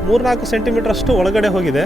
ಮೂರ್ನಾಲ್ಕು ಸೆಂಟಿಮೀಟರ್ ಅಷ್ಟು ಒಳಗಡೆ ಹೋಗಿದೆ.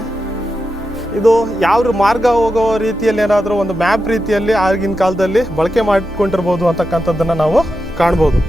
ಇದು ಯಾವ ಮಾರ್ಗ ಹೋಗೋ ರೀತಿಯಲ್ಲಿ ಏನಾದರೂ ಒಂದು ಮ್ಯಾಪ್ ರೀತಿಯಲ್ಲಿ ಆಗಿನ ಕಾಲದಲ್ಲಿ ಬಳಕೆ ಮಾಡಿಕೊಂಡಿರ್ಬೋದು ಅಂತಕ್ಕಂಥದ್ದನ್ನು ನಾವು ಕಾಣ್ಬೋದು.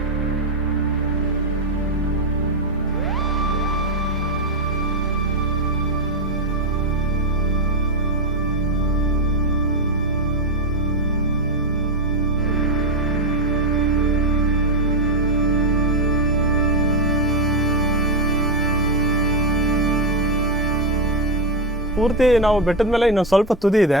ಪೂರ್ತಿ ನಾವು ಬೆಟ್ಟದ ಮೇಲೆ ಇನ್ನೊಂದು ಸ್ವಲ್ಪ ತುದಿ ಇದೆ.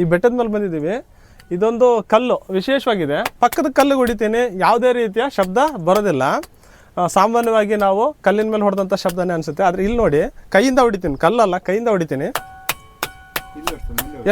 ಈ ಬೆಟ್ಟದ ಮೇಲೆ ಬಂದಿದ್ದೀವಿ. ಇದೊಂದು ಕಲ್ಲು, ವಿಶೇಷವಾಗಿದೆ. ಪಕ್ಕದ ಕಲ್ಲು ಹೊಡಿತೀನಿ. ಯಾವುದೇ ರೀತಿಯ ಶಬ್ದ ಬರೋದಿಲ್ಲ. ಸಾಮಾನ್ಯವಾಗಿ ನಾವು ಕಲ್ಲಿನ ಮೇಲೆ ಹೊಡೆದಂಥ ಶಬ್ದನೇ ಅನಿಸುತ್ತೆ. ಆದರೆ ಇಲ್ಲಿ ನೋಡಿ, ಕೈಯಿಂದ ಹೊಡಿತೀನಿ. ಕಲ್ಲಲ್ಲ, ಕೈಯಿಂದ ಹೊಡಿತೀನಿ.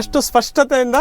ಎಷ್ಟು ಸ್ಪಷ್ಟತೆಯಿಂದ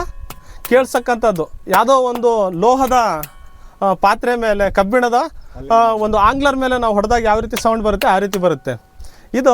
ಕೇಳ್ಸಕ್ಕಂಥದ್ದು. ಯಾವುದೋ ಒಂದು ಲೋಹದ ಪಾತ್ರೆ ಮೇಲೆ, ಕಬ್ಬಿಣದ ಒಂದು ಆಂಗ್ಲರ್ ಮೇಲೆ ನಾವು ಹೊಡೆದಾಗ ಯಾವ ರೀತಿ ಸೌಂಡ್ ಬರುತ್ತೆ? ಆ ರೀತಿ ಬರುತ್ತೆ. ಇದು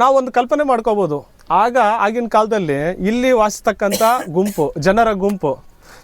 ನಾವೊಂದು ಕಲ್ಪನೆ ಮಾಡ್ಕೋಬೋದು. ಆಗ ಆಗಿನ ಕಾಲದಲ್ಲಿ ಇಲ್ಲಿ ವಾಸಿಸ್ತಕ್ಕಂಥ ಗುಂಪು, ಜನರ ಗುಂಪು,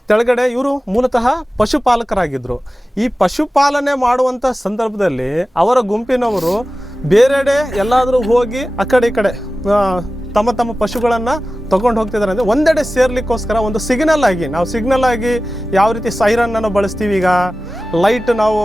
ತೆಳಗಡೆ ಇವರು ಮೂಲತಃ ಪಶುಪಾಲಕರಾಗಿದ್ದರು ಈ ಪಶುಪಾಲನೆ ಮಾಡುವಂಥ ಸಂದರ್ಭದಲ್ಲಿ ಅವರ ಗುಂಪಿನವರು ಬೇರೆಡೆ ಎಲ್ಲಾದರೂ ಹೋಗಿ ಆ ಕಡೆ ಈ ಕಡೆ ತಮ್ಮ ತಮ್ಮ ಪಶುಗಳನ್ನು ತಗೊಂಡು ಹೋಗ್ತಿದ್ದಾರೆ ಅಂದರೆ ಒಂದೆಡೆ ಸೇರ್ಲಿಕ್ಕೋಸ್ಕರ ಒಂದು ಸಿಗ್ನಲ್ ಆಗಿ, ನಾವು ಸಿಗ್ನಲ್ ಆಗಿ ಯಾವ ರೀತಿ ಸೈರನ್ನನ್ನು ಬಳಸ್ತೀವಿ ಈಗ? ಲೈಟ್ ನಾವು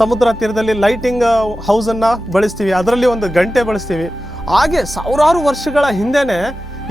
ಸಮುದ್ರ ತೀರದಲ್ಲಿ ಲೈಟಿಂಗ್ ಹೌಸನ್ನು ಬಳಸ್ತೀವಿ, ಅದರಲ್ಲಿ ಒಂದು ಗಂಟೆ ಬಳಸ್ತೀವಿ. ಹಾಗೆ ಸಾವಿರಾರು ವರ್ಷಗಳ ಹಿಂದೆಯೇ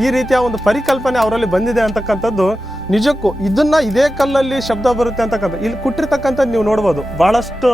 ಈ ರೀತಿಯ ಒಂದು ಪರಿಕಲ್ಪನೆ ಅವರಲ್ಲಿ ಬಂದಿದೆ ಅಂತಕ್ಕಂಥದ್ದು ನಿಜಕ್ಕೂ. ಇದನ್ನ ಇದೇ ಕಲ್ಲಲ್ಲಿ ಶಬ್ದ ಬರುತ್ತೆ ಅಂತಕ್ಕಂಥ, ಇಲ್ಲಿ ಕುಟ್ಟಿರ್ತಕ್ಕಂಥದ್ದು ನೀವು ನೋಡ್ಬೋದು. ಭಾಳಷ್ಟು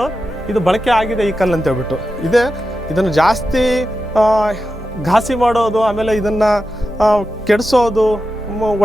ಇದು ಬಳಕೆ ಆಗಿದೆ ಈ ಕಲ್ಲು ಅಂತ ಹೇಳ್ಬಿಟ್ಟು. ಇದೇ, ಇದನ್ನು ಜಾಸ್ತಿ ಘಾಸಿ ಮಾಡೋದು, ಆಮೇಲೆ ಇದನ್ನು ಕೆಡಿಸೋದು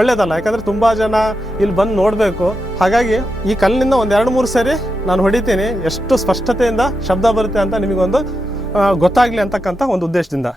ಒಳ್ಳೇದಲ್ಲ. ಯಾಕಂದರೆ ತುಂಬ ಜನ ಇಲ್ಲಿ ಬಂದು ನೋಡಬೇಕು. ಹಾಗಾಗಿ ಈ ಕಲ್ಲಿನಿಂದ ಒಂದು ಎರಡು ಮೂರು ಸರಿ ನಾನು ಹೊಡಿತೀನಿ. ಎಷ್ಟು ಸ್ಪಷ್ಟತೆಯಿಂದ ಶಬ್ದ ಬರುತ್ತೆ ಅಂತ ನಿಮಗೊಂದು ಗೊತ್ತಾಗ್ಲಿ ಅಂತಕ್ಕಂಥ ಒಂದು ಉದ್ದೇಶದಿಂದ.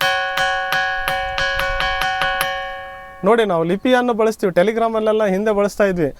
ನೋಡಿ, ನಾವು ಲಿಪಿಯನ್ನು ಬಳಸ್ತೀವಿ. ಟೆಲಿಗ್ರಾಮಲ್ಲೆಲ್ಲ ಹಿಂದೆ ಬಳಸ್ತಾ ಇದ್ವಿ.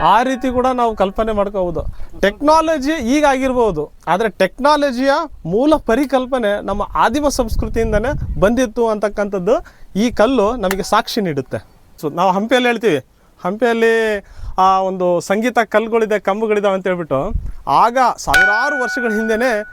ಆ ರೀತಿ ಕೂಡ ನಾವು ಕಲ್ಪನೆ ಮಾಡ್ಕೋಬಹುದು. ಟೆಕ್ನಾಲಜಿ ಈಗ ಆಗಿರ್ಬೋದು, ಆದರೆ ಟೆಕ್ನಾಲಜಿಯ ಮೂಲ ಪರಿಕಲ್ಪನೆ ನಮ್ಮ ಆದಿಮ ಸಂಸ್ಕೃತಿಯಿಂದನೇ ಬಂದಿತ್ತು ಅಂತಕ್ಕಂಥದ್ದು ಈ ಕಲ್ಲು ನಮಗೆ ಸಾಕ್ಷಿ ನೀಡುತ್ತೆ. ಸೊ ನಾವು ಹಂಪಿಯಲ್ಲಿ ಹೇಳ್ತೀವಿ. ಹಂಪಿಯಲ್ಲಿ, ಆ, ಒಂದು ಸಂಗೀತ ಕಲ್ಲುಗಳಿದೆ ಕಂಬುಗಳಿದಾವೆ ಅಂತ ಹೇಳ್ಬಿಟ್ಟು, ಆಗ ಸಾವಿರಾರು ವರ್ಷಗಳ ಹಿಂದೆಯೇ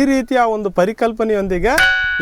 ಈ ರೀತಿಯ ಒಂದು ಪರಿಕಲ್ಪನೆಯೊಂದಿಗೆ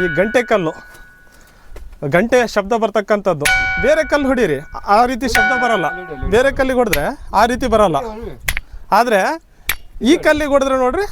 ಈ ಗಂಟೆ ಕಲ್ಲು ಗಂಟೆ ಶಬ್ದ ಬರ್ತಕ್ಕಂಥದ್ದು. ಬೇರೆ ಕಲ್ಲು ಹೊಡೀರಿ. ಆ ರೀತಿ ಶಬ್ದ ಬರಲ್ಲ. ಬೇರೆ ಕಲ್ಲಿಗೆ ಹೊಡೆದ್ರೆ ಆ ರೀತಿ ಬರಲ್ಲ. ಆದರೆ ಈ ಕಲ್ಲಿಗೆ ಹೊಡೆದ್ರೆ ನೋಡ್ರಿ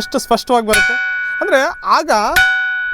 ಎಷ್ಟು ಸ್ಪಷ್ಟವಾಗಿ ಬರುತ್ತೆ. ಅಂದರೆ ಆಗ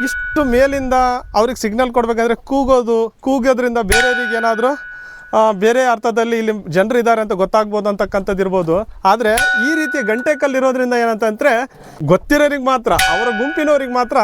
ಇಷ್ಟು ಮೇಲಿಂದ ಅವ್ರಿಗೆ ಸಿಗ್ನಲ್ ಕೊಡಬೇಕಾದ್ರೆ ಕೂಗೋದು, ಕೂಗೋದ್ರಿಂದ ಬೇರೆಯವ್ರಿಗೆ ಏನಾದರೂ ಬೇರೆ ಅರ್ಥದಲ್ಲಿ ಇಲ್ಲಿ ಜನರು ಇದ್ದಾರೆ ಅಂತ ಗೊತ್ತಾಗ್ಬೋದು ಅಂತಕ್ಕಂಥದ್ದು ಇರ್ಬೋದು. ಆದರೆ ಈ ರೀತಿ ಗಂಟೆ ಕಲ್ಲಿರೋದ್ರಿಂದ ಏನಂತಂದರೆ ಗೊತ್ತಿರೋರಿಗೆ ಮಾತ್ರ, ಅವರ ಗುಂಪಿನವ್ರಿಗೆ ಮಾತ್ರ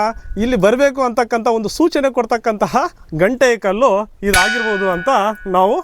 ಇಲ್ಲಿ ಬರಬೇಕು ಅಂತಕ್ಕಂಥ ಒಂದು ಸೂಚನೆ ಕೊಡ್ತಕ್ಕಂತಹ ಗಂಟೆ ಕಲ್ಲು ಇದಾಗಿರ್ಬೋದು ಅಂತ ನಾವು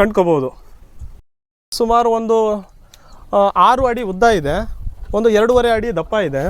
ಕಂಡ್ಕೋಬೋದು. ಸುಮಾರು ಒಂದು ಆರು ಅಡಿ ಉದ್ದ ಇದೆ. ಒಂದು ಎರಡೂವರೆ ಅಡಿ ದಪ್ಪ ಇದೆ.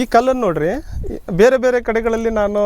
ಈ ಕಲ್ಲನ್ನು ನೋಡ್ರಿ ಬೇರೆ ಬೇರೆ ಕಡೆಗಳಲ್ಲಿ ನಾನು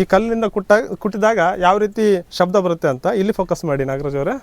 ಈ ಕಲ್ಲಿನಿಂದ ಕುಟ್ಟ, ಕುಟ್ಟಿದಾಗ ಯಾವ ರೀತಿ ಶಬ್ದ ಬರುತ್ತೆ ಅಂತ ಇಲ್ಲಿ ಫೋಕಸ್ ಮಾಡಿ ನಾಗರಾಜ್ ಅವರೇ.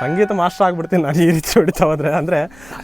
ಸಂಗೀತ ಮಾಸ್ಟರ್ ಆಗ್ಬಿಡ್ತೀನಿ ನಾನು ಈ ರೀತಿ ಹೊಡಿತಾ ಹೋದ್ರೆ. ಅಂದರೆ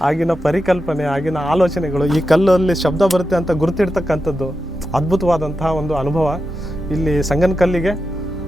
ಆಗಿನ ಪರಿಕಲ್ಪನೆ, ಆಗಿನ ಆಲೋಚನೆಗಳು, ಈ ಕಲ್ಲಲ್ಲಿ ಶಬ್ದ ಬರುತ್ತೆ ಅಂತ ಗುರುತಿಡ್ತಕ್ಕಂಥದ್ದು ಅದ್ಭುತವಾದಂತಹ ಒಂದು ಅನುಭವ. ಇಲ್ಲಿ ಸಂಗನಕಲ್ಲಿಗೆ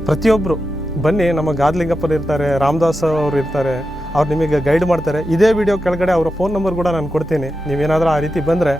ಪ್ರತಿಯೊಬ್ಬರು ಬನ್ನಿ, ನಮ್ಮ ಗಾದ್ಲಿಂಗಪ್ಪರು ಇರ್ತಾರೆ, ರಾಮದಾಸ್ ಅವರು ಇರ್ತಾರೆ, ಅವ್ರು ನಿಮಗೆ ಗೈಡ್ ಮಾಡ್ತಾರೆ. ಇದೇ ವಿಡಿಯೋ ಕೆಳಗಡೆ ಅವರ ಫೋನ್ ನಂಬರ್ ಕೂಡ ನಾನು ಕೊಡ್ತೀನಿ. ನೀವೇನಾದರೂ ಆ ರೀತಿ ಬಂದರೆ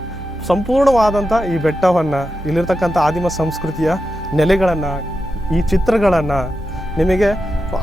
ಸಂಪೂರ್ಣವಾದಂಥ ಈ ಬೆಟ್ಟವನ್ನು, ಇಲ್ಲಿರ್ತಕ್ಕಂಥ ಆದಿಮ ಸಂಸ್ಕೃತಿಯ ನೆಲೆಗಳನ್ನು, ಈ ಚಿತ್ರಗಳನ್ನು ನಿಮಗೆ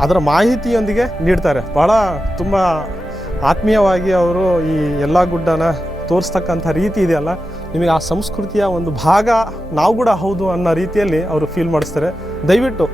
ಅದರ ಮಾಹಿತಿಯೊಂದಿಗೆ ನೀಡ್ತಾರೆ. ಭಾಳ ತುಂಬ ಆತ್ಮೀಯವಾಗಿ ಅವರು ಈ ಎಲ್ಲ ಗುಡ್ಡನ ತೋರಿಸ್ತಕ್ಕಂಥ ರೀತಿ ಇದೆಯಲ್ಲ ನಿಮಗೆ ಆ ಸಂಸ್ಕೃತಿಯ ಒಂದು ಭಾಗ ನಾವು ಕೂಡ ಹೌದು ಅನ್ನೋ ರೀತಿಯಲ್ಲಿ ಅವರು ಫೀಲ್ ಮಾಡಿಸ್ತಾರೆ. ದಯವಿಟ್ಟು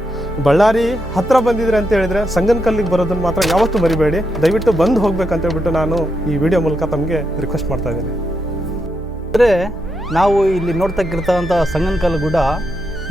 ಬಳ್ಳಾರಿ ಹತ್ರ ಬಂದಿದ್ರೆ ಅಂತ ಹೇಳಿದ್ರೆ ಸಂಗನಕಲ್ಲಿಗೆ ಬರೋದನ್ನು ಮಾತ್ರ ಯಾವತ್ತೂ ಮರಿಬೇಡಿ. ದಯವಿಟ್ಟು ಬಂದು ಹೋಗ್ಬೇಕಂತ ಹೇಳ್ಬಿಟ್ಟು ನಾನು ಈ ವಿಡಿಯೋ ಮೂಲಕ ತಮಗೆ ರಿಕ್ವೆಸ್ಟ್ ಮಾಡ್ತಾ ಇದ್ದೀನಿ. ಅಂದರೆ ನಾವು ಇಲ್ಲಿ ನೋಡ್ತಕ್ಕಿರ್ತಕ್ಕಂಥ ಸಂಗನಕಲ್ಲು ಗುಡ್ಡ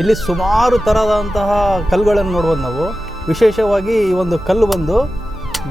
ಇಲ್ಲಿ ಸುಮಾರು ಥರದಂತಹ ಕಲ್ಲುಗಳನ್ನು ನೋಡ್ಬೋದು ನಾವು. ವಿಶೇಷವಾಗಿ ಈ ಒಂದು ಕಲ್ಲು ಬಂದು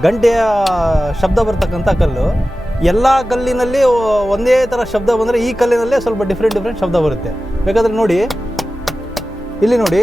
ಗಂಟೆಯ ಶಬ್ದ ಬರ್ತಕ್ಕಂಥ ಕಲ್ಲು. ಎಲ್ಲ ಕಲ್ಲಿನಲ್ಲಿ ಒಂದೇ ಥರ ಶಬ್ದ ಬಂದರೆ ಈ ಕಲ್ಲಿನಲ್ಲೇ ಸ್ವಲ್ಪ ಡಿಫ್ರೆಂಟ್ ಡಿಫ್ರೆಂಟ್ ಶಬ್ದ ಬರುತ್ತೆ. ಬೇಕಾದರೆ ನೋಡಿ. ಇಲ್ಲಿ ನೋಡಿ.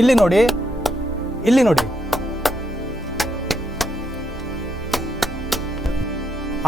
ಇಲ್ಲಿ ನೋಡಿ. ಇಲ್ಲಿ ನೋಡಿ.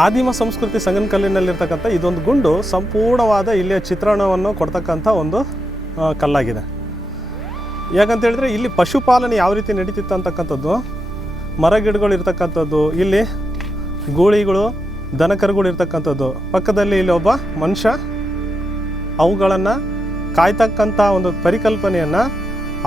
ಆದಿಮ ಸಂಸ್ಕೃತಿ ಸಂಗನಕಲ್ಲಿನಲ್ಲಿರ್ತಕ್ಕಂಥ ಇದೊಂದು ಗುಂಡು ಸಂಪೂರ್ಣವಾದ ಇಲ್ಲಿಯ ಚಿತ್ರಣವನ್ನು ಕೊಡ್ತಕ್ಕಂಥ ಒಂದು ಕಲ್ಲಾಗಿದೆ. ಯಾಕಂತ ಹೇಳಿದ್ರೆ ಇಲ್ಲಿ ಪಶುಪಾಲನೆ ಯಾವ ರೀತಿ ನಡೀತಿತ್ತು ಅಂತಕ್ಕಂಥದ್ದು ಮರಗಿಡಗಳು ಇರ್ತಕ್ಕಂಥದ್ದು ಇಲ್ಲಿ ಗೂಳಿಗಳು, ದನಕರುಗಳು ಇರ್ತಕ್ಕಂಥದ್ದು. ಪಕ್ಕದಲ್ಲಿ ಇಲ್ಲಿ ಒಬ್ಬ ಮನುಷ್ಯ, ಅವುಗಳನ್ನು ಕಾಯ್ತಕ್ಕಂಥ ಒಂದು ಪರಿಕಲ್ಪನೆಯನ್ನು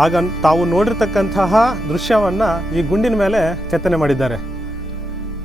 ಆಗ ತಾವು ನೋಡಿರ್ತಕ್ಕಂತಹ ದೃಶ್ಯವನ್ನು ಈ ಗುಂಡಿನ ಮೇಲೆ ಕೆತ್ತನೆ ಮಾಡಿದ್ದಾರೆ.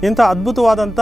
ಇಂಥ ಅದ್ಭುತವಾದಂಥ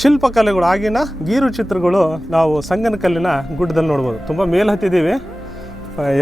ಶಿಲ್ಪಕಲೆಗಳು, ಆಗಿನ ಗೀರು ಚಿತ್ರಗಳು ನಾವು ಸಂಗನಕಲ್ಲಿನ ಗುಡ್ಡದಲ್ಲಿ ನೋಡ್ಬೋದು. ತುಂಬ ಮೇಲೆ ಹತ್ತಿದ್ದೀವಿ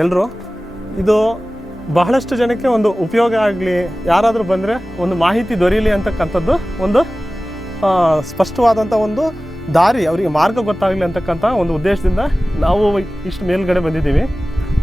ಎಲ್ಲರೂ ಇದು ಬಹಳಷ್ಟು ಜನಕ್ಕೆ ಒಂದು ಉಪಯೋಗ ಆಗಲಿ, ಯಾರಾದರೂ ಬಂದರೆ ಒಂದು ಮಾಹಿತಿ ದೊರೀಲಿ ಅಂತಕ್ಕಂಥದ್ದು ಒಂದು ಸ್ಪಷ್ಟವಾದಂಥ ಒಂದು ದಾರಿ, ಅವರಿಗೆ ಮಾರ್ಗ ಗೊತ್ತಾಗಲಿ ಅಂತಕ್ಕಂಥ ಒಂದು ಉದ್ದೇಶದಿಂದ ನಾವು ಇಷ್ಟು ಮೇಲ್ಗಡೆ ಬಂದಿದ್ದೀವಿ.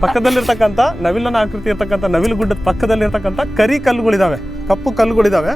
ಪಕ್ಕದಲ್ಲಿರ್ತಕ್ಕಂಥ ನವಿಲನ ಆಕೃತಿ ಇರ್ತಕ್ಕಂಥ ನವಿಲು ಗುಡ್ಡದ ಪಕ್ಕದಲ್ಲಿರ್ತಕ್ಕಂಥ ಕರಿ ಕಲ್ಲುಗಳಿದ್ದಾವೆ ಕಪ್ಪು ಕಲ್ಲುಗಳಿದ್ದಾವೆ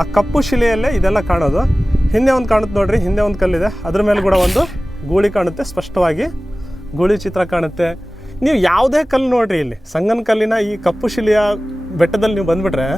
ಆ ಕಪ್ಪು ಶಿಲೆಯಲ್ಲೇ ಇದೆಲ್ಲ ಕಾಣೋದು. ಹಿಂದೆ ಒಂದು ಕಾಣುತ್ತೆ ನೋಡ್ರಿ, ಹಿಂದೆ ಒಂದು ಕಲ್ಲಿದೆ. ಅದ್ರ ಮೇಲೆ ಕೂಡ ಒಂದು ಗೂಳಿ ಕಾಣುತ್ತೆ ಸ್ಪಷ್ಟವಾಗಿ. ಗೂಳಿ ಚಿತ್ರ ಕಾಣುತ್ತೆ. ನೀವು ಯಾವುದೇ ಕಲ್ಲು ನೋಡ್ರಿ ಇಲ್ಲಿ. ಸಂಗನ ಕಲ್ಲಿನ ಈ ಕಪ್ಪು ಶಿಲೆಯ ಬೆಟ್ಟದಲ್ಲಿ ನೀವು ಬಂದ್ಬಿಟ್ರೆ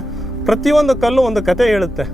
ಪ್ರತಿಯೊಂದು ಕಲ್ಲು ಒಂದು ಕತೆ ಹೇಳುತ್ತೆ.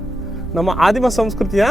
ನಮ್ಮ ಆದಿಮ ಸಂಸ್ಕೃತಿಯ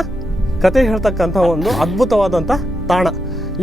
ಕತೆ ಹೇಳ್ತಕ್ಕಂಥ ಒಂದು ಅದ್ಭುತವಾದಂಥ ತಾಣ.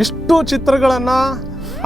ಇಷ್ಟು ಚಿತ್ರಗಳನ್ನು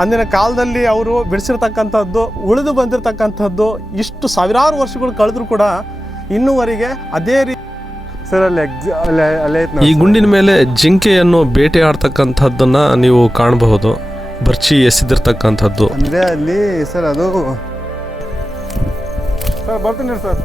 ಅಂದಿನ ಕಾಲದಲ್ಲಿ ಅವರು ಬಿಡಿಸಿರ್ತಕ್ಕಂಥದ್ದು ಉಳಿದು ಬಂದಿರತಕ್ಕಂಥದ್ದು ಇಷ್ಟು ಸಾವಿರಾರು ವರ್ಷಗಳು ಕಳೆದ್ರೂ ಕೂಡ ಇನ್ನೂವರೆಗೆ ಅದೇ ರೀತಿ ಸರ್ ಅಲ್ಲಿ ಎಕ್ಸ್ ಅಲ್ಲಿ ಅಲ್ಲೇ ಈ ಗುಂಡಿನ ಮೇಲೆ ಜಿಂಕೆಯನ್ನು ಬೇಟೆಯಾಡ್ತಕ್ಕಂಥದ್ದನ್ನ ನೀವು ಕಾಣಬಹುದು. ಬರ್ಚಿ ಎಸೆದಿರ್ತಕ್ಕಂಥದ್ದು. ಅಂದರೆ ಅಲ್ಲಿ ಸರ್ ಅದು ಸರ್ ಬರ್ತೀನಿ ಸರ್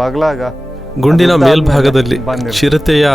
ಬಗ್ಲಾಗ ಗುಂಡಿನ ಮೇಲ್ಭಾಗದಲ್ಲಿ. ಚಿರತೆಯ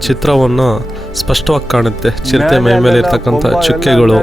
ಚಿತ್ರವನ್ನು ಸ್ಪಷ್ಟವಾಗಿ ಕಾಣುತ್ತೆ. ಚಿರತೆ ಮೈ ಮೇಲೆ ಇರ್ತಕ್ಕಂಥ ಚುಕ್ಕೆಗಳು.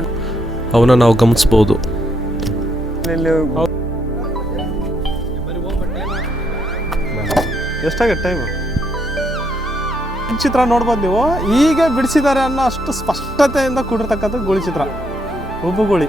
ಅವನ್ನ ನಾವು ಗಮನಿಸಬಹುದು ಎಷ್ಟಾಗುತ್ತೆ ಎಷ್ಟಾಗತ್ತೆ ಟೈಮು ಚಿತ್ರ ನೋಡ್ಬೋದು ನೀವು. ಈಗ ಬಿಡಿಸಿದ್ದಾರೆ ಅನ್ನೋ ಅಷ್ಟು ಸ್ಪಷ್ಟತೆಯಿಂದ ಕೂಡಿರ್ತಕ್ಕಂಥ ಗುಳಿ ಚಿತ್ರ. ಉಬ್ಬು ಗೋಳಿ.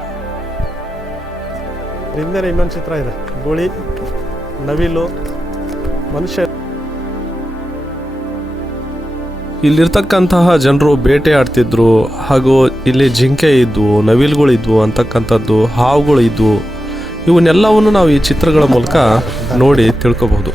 ಹಿಂದೆ ಇನ್ನೊಂದು ಚಿತ್ರ ಇದೆ. ಗೋಳಿ ನವಿಲು ಮನುಷ್ಯ. ಇಲ್ಲಿರ್ತಕ್ಕಂತಹ ಜನರು ಬೇಟೆ ಆಡ್ತಿದ್ರು, ಹಾಗೂ ಇಲ್ಲಿ ಜಿಂಕೆ ಇದ್ವು ನವಿಲುಗಳಿದ್ವು ಅಂತಕ್ಕಂಥದ್ದು, ಹಾವುಗಳು ಇದ್ವು. ಇವನ್ನೆಲ್ಲವನ್ನು ನಾವು ಈ ಚಿತ್ರಗಳ ಮೂಲಕ ನೋಡಿ ತಿಳ್ಕೊಬಹುದು.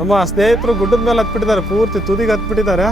ನಮ್ಮ ಸ್ನೇಹಿತರು ಗುಡ್ಡದ ಮೇಲೆ ಹತ್ಬಿಟ್ಟಿದ್ದಾರೆ, ಪೂರ್ತಿ ತುದಿಗೆ ಹತ್ಬಿಟ್ಟಿದ್ದಾರೆ.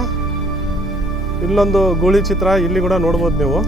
ಇಲ್ಲೊಂದು ಗೋಳಿ ಚಿತ್ರ, ಇಲ್ಲಿ ಕೂಡ ನೋಡ್ಬೋದು ನೀವು.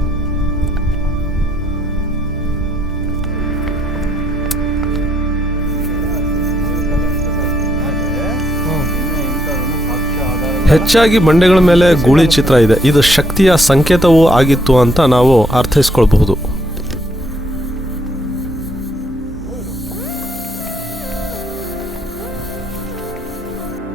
ಹೆಚ್ಚಾಗಿ ಬಂಡೆಗಳ ಮೇಲೆ ಗೂಳಿ ಚಿತ್ರ ಇದೆ. ಇದು ಶಕ್ತಿಯ ಸಂಕೇತವೂ ಆಗಿತ್ತು ಅಂತ ನಾವು ಅರ್ಥೈಸ್ಕೊಳ್ಬಹುದು.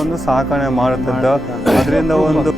ಒಂದು ಸಾಕಣೆ ಮಾಡುತ್ತಿದ್ದ. ಅದರಿಂದ ಒಂದು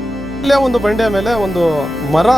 ಇಲ್ಲೇ ಒಂದು ಬಂಡೆಯ ಮೇಲೆ ಒಂದು ಮರ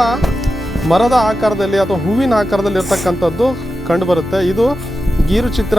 ಮರದ ಆಕಾರದಲ್ಲಿ ಅಥವಾ ಹೂವಿನ ಆಕಾರದಲ್ಲಿ ಇರ್ತಕ್ಕಂಥದ್ದು ಕಂಡು ಬರುತ್ತೆ ಇದು ಗೀರು ಚಿತ್ರ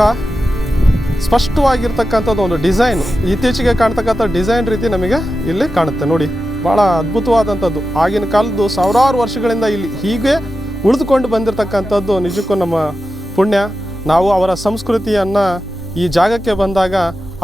ಸ್ಪಷ್ಟವಾಗಿರ್ತಕ್ಕಂಥದ್ದು ಒಂದು ಡಿಸೈನ್. ಇತ್ತೀಚೆಗೆ ಕಾಣ್ತಕ್ಕಂಥ ಡಿಸೈನ್ ರೀತಿ ನಮಗೆ ಇಲ್ಲಿ ಕಾಣುತ್ತೆ. ನೋಡಿ ಭಾಳ ಅದ್ಭುತವಾದಂಥದ್ದು. ಆಗಿನ ಕಾಲದ್ದು ಸಾವಿರಾರು ವರ್ಷಗಳಿಂದ ಇಲ್ಲಿ ಹೀಗೆ ಉಳಿದುಕೊಂಡು ಬಂದಿರತಕ್ಕಂಥದ್ದು ನಿಜಕ್ಕೂ ನಮ್ಮ ಪುಣ್ಯ. ನಾವು ಅವರ ಸಂಸ್ಕೃತಿಯನ್ನು ಈ ಜಾಗಕ್ಕೆ ಬಂದಾಗ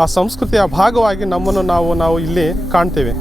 ಆ ಸಂಸ್ಕೃತಿಯ ಭಾಗವಾಗಿ ನಮ್ಮನ್ನು ನಾವು ನಾವು ಇಲ್ಲಿ ಕಾಣ್ತೇವೆ.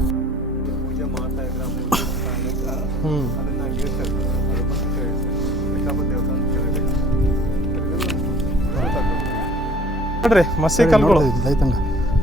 ನೋಡ್ರಿ ಮಸಿ ಕಲ್ಲುಗಳು.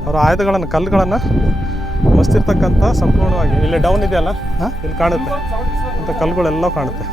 ಅವರ ಆಯುಧಗಳನ್ನು ಕಲ್ಲುಗಳನ್ನು ಮಸ್ತಿರ್ತಕ್ಕಂಥ ಸಂಪೂರ್ಣವಾಗಿ. ಇಲ್ಲಿ ಡೌನ್ ಇದೆಯಲ್ಲ? ಇಲ್ಲಿ ಕಾಣುತ್ತೆ. ಅಂತ ಕಲ್ಲುಗಳೆಲ್ಲ ಕಾಣುತ್ತೆ.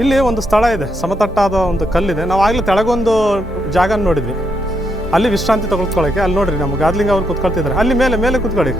ಇಲ್ಲಿ ಒಂದು ಸ್ಥಳ ಇದೆ. ಸಮತಟ್ಟಾದ ಒಂದು ಕಲ್ಲಿದೆ. ನಾವು ಆಗಲೇ ತೆಳಗೊಂದು ಜಾಗ ನೋಡಿದ್ವಿ. ಅಲ್ಲಿ ವಿಶ್ರಾಂತಿ ತಗೊಳ್ಕೊಳ್ಳೋಕೆ ಅಲ್ಲಿ ನೋಡ್ರಿ ನಮ್ಮ ಗಾದ್ಲಿಂಗ ಅವ್ರು ಕುತ್ಕೊಳ್ತಿದ್ದಾರೆ. ಅಲ್ಲಿ ಮೇಲೆ ಮೇಲೆ ಕುತ್ಕೊಳ್ಳಿ.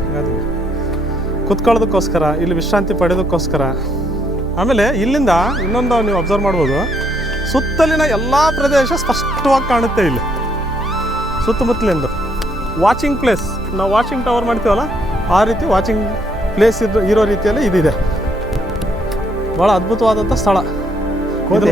ಕುತ್ಕೊಳ್ಳೋದಕ್ಕೋಸ್ಕರ ಇಲ್ಲಿ ವಿಶ್ರಾಂತಿ ಪಡೆಯೋದಕ್ಕೋಸ್ಕರ. ಆಮೇಲೆ ಇಲ್ಲಿಂದ ಇನ್ನೊಂದು ನೀವು ಅಬ್ಸರ್ವ್ ಮಾಡ್ಬೋದು. ಸುತ್ತಲಿನ ಎಲ್ಲ ಪ್ರದೇಶ ಸ್ಪಷ್ಟವಾಗಿ ಕಾಣುತ್ತೆ ಇಲ್ಲಿ. ಸುತ್ತಮುತ್ತಲಿಂದ. ವಾಚಿಂಗ್ ಪ್ಲೇಸ್ ನಾವು ವಾಚಿಂಗ್ ಟವರ್ ಮಾಡ್ತೀವಲ್ಲ ಆ ರೀತಿ ವಾಚಿಂಗ್ ಪ್ಲೇಸ್ ಇದ್ದು ಇರೋ ರೀತಿಯಲ್ಲಿ ಇದಿದೆ. ಭಾಳ ಅದ್ಭುತವಾದಂಥ ಸ್ಥಳ.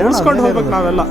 ಉಳಿಸ್ಕೊಂಡು ಹೋಗ್ಬೇಕು ನಾವೆಲ್ಲ.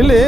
ಇಲ್ಲಿ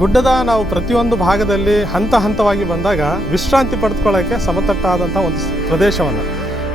ಗುಡ್ಡದ ನಾವು ಪ್ರತಿಯೊಂದು ಭಾಗದಲ್ಲಿ ಹಂತ ಹಂತವಾಗಿ ಬಂದಾಗ ವಿಶ್ರಾಂತಿ ಪಡೆದುಕೊಳ್ಳೋಕ್ಕೆ ಸಮತಟ್ಟಾದಂಥ ಒಂದು ಪ್ರದೇಶವನ್ನು.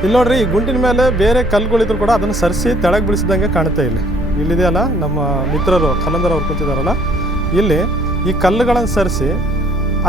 ಇಲ್ಲಿ ನೋಡ್ರಿ, ಈ ಗುಂಡಿನ ಮೇಲೆ ಬೇರೆ ಕಲ್ಲುಗಳಿದ್ರು ಕೂಡ ಅದನ್ನು ಸರಿಸಿ ತೆಳಗೆ ಬಿಡಿಸಿದಂಗೆ ಕಾಣುತ್ತೆ ಇಲ್ಲಿ. ಇಲ್ಲಿದೆಯಲ್ಲ ನಮ್ಮ ಮಿತ್ರರು ಕಲಂದರ್ ಅವ್ರು ಕೂತಿದಾರಲ್ಲ ಇಲ್ಲಿ ಈ ಕಲ್ಲುಗಳನ್ನು ಸರಿಸಿ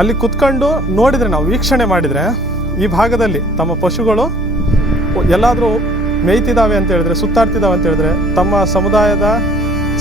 ಅಲ್ಲಿ ಕುತ್ಕೊಂಡು ನೋಡಿದರೆ ನಾವು, ವೀಕ್ಷಣೆ ಮಾಡಿದರೆ ಈ ಭಾಗದಲ್ಲಿ ತಮ್ಮ ಪಶುಗಳು ಎಲ್ಲಾದರೂ ಮೇಯ್ತಿದ್ದಾವೆ ಅಂತ ಹೇಳಿದ್ರೆ, ಸುತ್ತಾಡ್ತಿದ್ದಾವೆ ಅಂತ ಹೇಳಿದ್ರೆ, ತಮ್ಮ ಸಮುದಾಯದ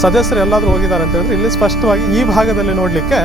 ಸದಸ್ಯರು ಎಲ್ಲಾದರೂ ಹೋಗಿದ್ದಾರೆ ಅಂತ ಹೇಳಿದ್ರೆ ಇಲ್ಲಿ ಸ್ಪಷ್ಟವಾಗಿ ಈ ಭಾಗದಲ್ಲಿ ನೋಡಲಿಕ್ಕೆ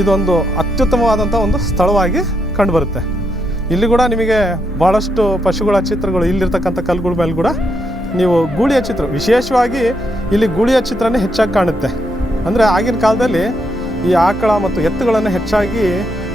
ಇದೊಂದು ಅತ್ಯುತ್ತಮವಾದಂಥ ಒಂದು ಸ್ಥಳವಾಗಿ ಕಂಡುಬರುತ್ತೆ. ಇಲ್ಲಿ ಕೂಡ ನಿಮಗೆ ಭಾಳಷ್ಟು ಪಶುಗಳ ಚಿತ್ರಗಳು, ಇಲ್ಲಿರ್ತಕ್ಕಂಥ ಕಲ್ಲುಗಳ ಮೇಲೆ ಕೂಡ ನೀವು ಗೂಳಿಯ ಚಿತ್ರ, ವಿಶೇಷವಾಗಿ ಇಲ್ಲಿ ಗೂಳಿಯ ಚಿತ್ರನೇ ಹೆಚ್ಚಾಗಿ ಕಾಣುತ್ತೆ. ಅಂದರೆ ಆಗಿನ ಕಾಲದಲ್ಲಿ ಈ ಆಕಳ ಮತ್ತು ಎತ್ತುಗಳನ್ನು ಹೆಚ್ಚಾಗಿ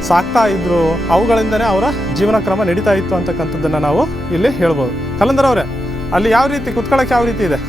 ಸಾಕ್ತಾ ಇದ್ರು, ಅವುಗಳಿಂದನೇ ಅವರ ಜೀವನ ಕ್ರಮ ನಡೀತಾ ಇತ್ತು ಅಂತಕ್ಕಂಥದ್ದನ್ನು ನಾವು ಇಲ್ಲಿ ಹೇಳ್ಬೋದು. ಕಲಂದರ್ ಅವರೇ ಅಲ್ಲಿ ಯಾವ ರೀತಿ ಕುತ್ಕೊಳ್ಳೋಕ್ಕೆ ಯಾವ ರೀತಿ ಇದೆ?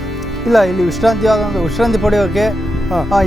ಇಲ್ಲ ಇಲ್ಲಿ ವಿಶ್ರಾಂತಿ ಒಂದು ವಿಶ್ರಾಂತಿ ಪಡೆಯೋಕೆ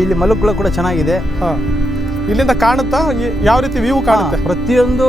ಇಲ್ಲಿ ಮಲಗ್ಗಳು ಕೂಡ ಚೆನ್ನಾಗಿದೆ. ಹಾಂ. ಇಲ್ಲಿಂದ ಕಾಣುತ್ತಾ? ಯಾವ ರೀತಿ ವ್ಯೂ ಕಾಣುತ್ತೆ? ಪ್ರತಿಯೊಂದು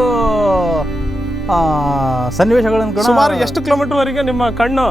ಸನ್ನಿವೇಶಗಳನ್ನು ಸುಮಾರು ಎಷ್ಟು ಕಿಲೋಮೀಟರ್ವರೆಗೆ ನಿಮ್ಮ ಕಣ್ಣು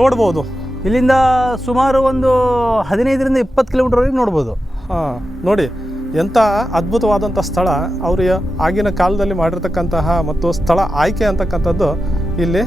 ನೋಡ್ಬೋದು? ಇಲ್ಲಿಂದ ಸುಮಾರು ಒಂದು ಹದಿನೈದರಿಂದ ಇಪ್ಪತ್ತು ಕಿಲೋಮೀಟರ್ವರೆಗೆ ನೋಡ್ಬೋದು. ಹಾಂ ನೋಡಿ ಎಂಥ ಅದ್ಭುತವಾದಂಥ ಸ್ಥಳ. ಅವರು ಆಗಿನ ಕಾಲದಲ್ಲಿ ಮಾಡಿರ್ತಕ್ಕಂತಹ ಮತ್ತು ಸ್ಥಳ ಆಯ್ಕೆ ಅಂತಕ್ಕಂಥದ್ದು ಇಲ್ಲಿ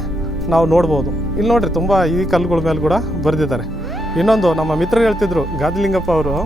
ನಾವು ನೋಡ್ಬೋದು. ಇಲ್ಲಿ ನೋಡ್ರಿ ತುಂಬ ಈ ಕಲ್ಲುಗಳ ಮೇಲೆ ಕೂಡ ಬರೆದಿದ್ದಾರೆ. ಇನ್ನೊಂದು ನಮ್ಮ ಮಿತ್ರರು ಹೇಳ್ತಿದ್ರು, ಗಾದಿಲಿಂಗಪ್ಪ ಅವರು,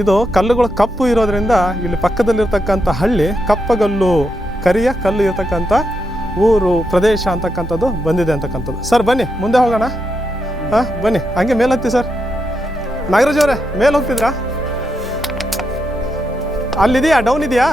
ಇದು ಕಲ್ಲುಗಳು ಕಪ್ಪು ಇರೋದ್ರಿಂದ ಇಲ್ಲಿ ಪಕ್ಕದಲ್ಲಿರ್ತಕ್ಕಂಥ ಹಳ್ಳಿ ಕಪ್ಪಗಲ್ಲು, ಕರಿಯ ಕಲ್ಲು ಇರತಕ್ಕಂಥ ಊರು, ಪ್ರದೇಶ ಅಂತಕ್ಕಂಥದ್ದು ಬಂದಿದೆ ಅಂತಕ್ಕಂಥದ್ದು. ಸರ್, ಬನ್ನಿ, ಮುಂದೆ ಹೋಗೋಣ. ಹಾಂ, ಬನ್ನಿ, ಹಂಗೆ ಮೇಲೆ ಹತ್ತಿ ಸರ್. ನಾಗರಾಜ್ ಅವರೇ, ಮೇಲೆ ಹೋಗ್ತಿದ್ರಾ? ಅಲ್ಲಿದೆಯಾ, ಡೌನ್ ಇದೆಯಾ?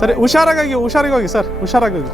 ಸರಿ, ಹುಷಾರಾಗಿ ಹುಷಾರಾಗಿ ಹೋಗಿ ಸರ್, ಹುಷಾರಾಗಿ ಹೋಗಿ.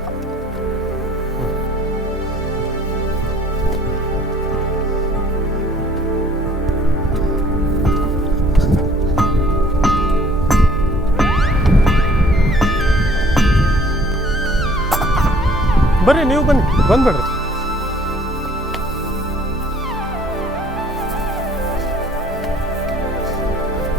ಬರ್ರಿ ನೀವು ಬನ್ನಿ, ಬಂದ್ಬೇಡ್ರಿ.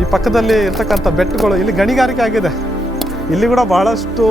ಈ ಪಕ್ಕದಲ್ಲಿ ಇರ್ತಕ್ಕಂಥ ಬೆಟ್ಟಗಳು ಇಲ್ಲಿ ಗಣಿಗಾರಿಕೆ ಆಗಿದೆ. ಇಲ್ಲಿ ಕೂಡ ಬಹಳಷ್ಟು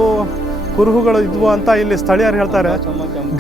ಕುರುಹುಗಳು ಇದ್ವು ಅಂತ ಇಲ್ಲಿ ಸ್ಥಳೀಯರು ಹೇಳ್ತಾರೆ.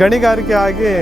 ಗಣಿಗಾರಿಕೆ ಆಗಿ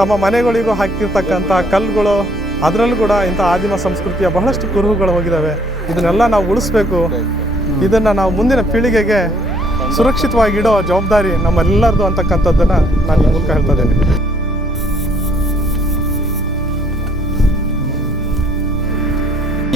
ತಮ್ಮ ಮನೆಗಳಿಗೂ ಹಾಕಿರ್ತಕ್ಕಂಥ ಕಲ್ಲುಗಳು, ಅದರಲ್ಲೂ ಕೂಡ ಇಂಥ ಆದಿಮ ಸಂಸ್ಕೃತಿಯ ಬಹಳಷ್ಟು ಕುರುಹುಗಳು ಹೋಗಿದ್ದಾವೆ ಇದನ್ನೆಲ್ಲ ನಾವು ಉಳಿಸ್ಬೇಕು. ಇದನ್ನು ನಾವು ಮುಂದಿನ ಪೀಳಿಗೆಗೆ ಸುರಕ್ಷಿತವಾಗಿ ಇಡೋ ಜವಾಬ್ದಾರಿ ನಮ್ಮೆಲ್ಲರದು ಅಂತಕ್ಕಂಥದ್ದನ್ನು ನಾನು ಈ ಮೂಲಕ ಹೇಳ್ತಾ ಇದ್ದೇನೆ.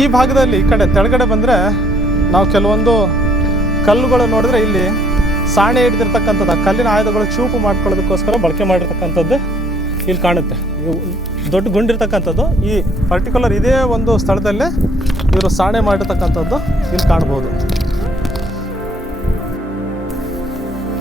ಈ ಭಾಗದಲ್ಲಿ ಈ ಕಡೆ ತೆಳಗಡೆ ಬಂದರೆ ನಾವು ಕೆಲವೊಂದು ಕಲ್ಲುಗಳು ನೋಡಿದ್ರೆ ಇಲ್ಲಿ ಸಾಣೆ ಹಿಡಿದಿರ್ತಕ್ಕಂಥದ್ದು, ಆ ಕಲ್ಲಿನ ಆಯುಧಗಳು ಚೂಪು ಮಾಡ್ಕೊಳ್ಳೋದಕ್ಕೋಸ್ಕರ ಬಳಕೆ ಮಾಡಿರ್ತಕ್ಕಂಥದ್ದು ಇಲ್ಲಿ ಕಾಣುತ್ತೆ. ದೊಡ್ಡ ಗುಂಡಿರ್ತಕ್ಕಂಥದ್ದು. ಈ ಪರ್ಟಿಕ್ಯುಲರ್ ಇದೇ ಒಂದು ಸ್ಥಳದಲ್ಲೇ ಇವರು ಸಾಣೆ ಮಾಡಿರ್ತಕ್ಕಂಥದ್ದು ಇಲ್ಲಿ ಕಾಣ್ಬೋದು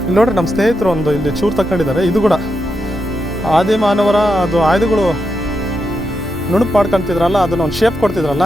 ಇಲ್ಲಿ ನೋಡ್ರಿ ನಮ್ಮ ಸ್ನೇಹಿತರು ಒಂದು ಇಲ್ಲಿ ಚೂರು ತಗೊಂಡಿದ್ದಾರೆ ಇದು ಕೂಡ ಆದಿ ಮಾನವರ ಅದು ಆಯುಧಗಳು ನುಣುಪು ಮಾಡ್ಕೊಂತಿದ್ರಲ್ಲ ಅದನ್ನ ಒಂದು ಶೇಪ್ ಕೊಡ್ತಿದ್ರಲ್ಲ,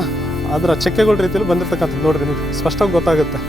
ಅದರ ಚಕ್ಕೆಗಳ ರೀತಿಯಲ್ಲಿ ಬಂದಿರ್ತಕ್ಕಂಥದ್ದು ನೋಡ್ರಿ ನಿಮಗೆ ಸ್ಪಷ್ಟವಾಗಿ ಗೊತ್ತಾಗುತ್ತೆ.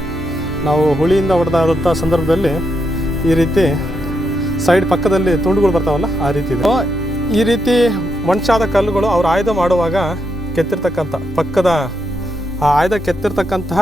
ನಾವು ಹುಳಿಯಿಂದ ಹೊಡೆದಾದಂಥ ಸಂದರ್ಭದಲ್ಲಿ ಈ ರೀತಿ ಸೈಡ್ ಪಕ್ಕದಲ್ಲಿ ತುಂಡುಗಳು ಬರ್ತಾವಲ್ಲ, ಆ ರೀತಿ ಇದೆ. ಈ ರೀತಿ ಮಣ್ಚಾದ ಕಲ್ಲುಗಳು ಅವ್ರು ಆಯುಧ ಮಾಡುವಾಗ ಕೆತ್ತಿರ್ತಕ್ಕಂಥ, ಪಕ್ಕದ ಆ ಆಯುಧ ಕೆತ್ತಿರ್ತಕ್ಕಂತಹ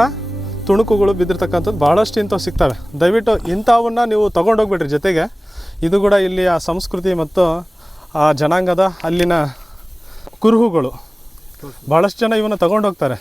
ತುಣುಕುಗಳು ಬಿದ್ದಿರ್ತಕ್ಕಂಥದ್ದು ಭಾಳಷ್ಟು ಇಂಥವು ಸಿಗ್ತವೆ. ದಯವಿಟ್ಟು ಇಂಥವನ್ನ ನೀವು ತೊಗೊಂಡೋಗ್ಬಿಡ್ರಿ ಜೊತೆಗೆ. ಇದು ಕೂಡ ಇಲ್ಲಿ ಆ ಸಂಸ್ಕೃತಿ ಮತ್ತು ಆ ಜನಾಂಗದ ಅಲ್ಲಿನ ಕುರುಹುಗಳು. ಭಾಳಷ್ಟು ಜನ ಇವನ್ನ ತಗೊಂಡು ಹೋಗ್ತಾರೆ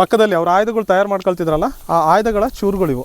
ಪಕ್ಕದಲ್ಲಿ ಅವ್ರ ಆಯುಧಗಳು ತಯಾರು ಮಾಡ್ಕೊಳ್ತಿದ್ರಲ್ಲ, ಆ ಆಯುಧಗಳ ಚೂರುಗಳು ಇವು.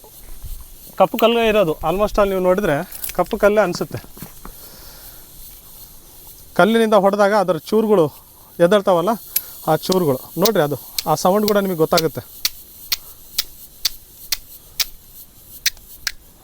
ಕಪ್ಪು ಕಲ್ಲೇ ಇರೋದು. ಆಲ್ಮೋಸ್ಟ್ ಅಲ್ಲಿ ನೀವು ನೋಡಿದ್ರೆ ಕಪ್ಪು ಕಲ್ಲೇ ಅನಿಸುತ್ತೆ. ಕಲ್ಲಿನಿಂದ ಹೊಡೆದಾಗ ಅದರ ಚೂರುಗಳು ಎದರ್ತಾವಲ್ಲ, ಆ ಚೂರುಗಳು. ನೋಡಿರಿ ಅದು. ಆ ಸೌಂಡ್ ಕೂಡ ನಿಮಗೆ ಗೊತ್ತಾಗುತ್ತೆ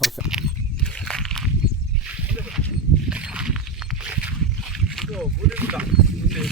ಓಕೆ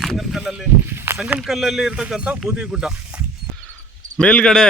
ಸಂಗನಕಲ್ಲಲ್ಲಿ ಸಂಗನಕಲ್ಲಲ್ಲಿ ಇರ್ತಕ್ಕಂಥ ಬೂದಿ ಗುಡ್ಡ. ಮೇಲ್ಗಡೆ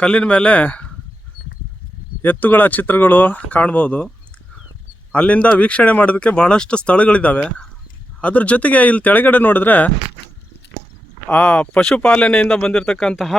ಕಲ್ಲಿನ ಮೇಲೆ ಎತ್ತುಗಳ ಚಿತ್ರಗಳು ಕಾಣ್ಬೋದು. ಅಲ್ಲಿಂದ ವೀಕ್ಷಣೆ ಮಾಡೋದಕ್ಕೆ ಬಹಳಷ್ಟು ಸ್ಥಳಗಳಿದ್ದಾವೆ. ಅದ್ರ ಜೊತೆಗೆ ಇಲ್ಲಿ ತೆಳಗಡೆ ನೋಡಿದ್ರೆ ಆ ಪಶುಪಾಲನೆಯಿಂದ ಬಂದಿರತಕ್ಕಂತಹ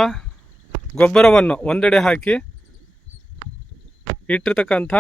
ಗೊಬ್ಬರವನ್ನು ಒಂದೆಡೆ ಹಾಕಿ ಇಟ್ಟಿರ್ತಕ್ಕಂಥ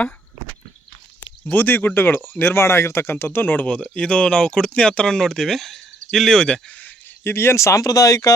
ಬೂದಿ ಗುಡ್ಡಗಳು ನಿರ್ಮಾಣ ಆಗಿರ್ತಕ್ಕಂಥದ್ದು ನೋಡ್ಬೋದು. ಇದು ನಾವು ಕುಡ್ತಿನಿ ಹತ್ರ ನೋಡ್ತೀವಿ. ಇಲ್ಲಿಯೂ ಇದೆ. ಇದು ಏನು ಸಾಂಪ್ರದಾಯಿಕ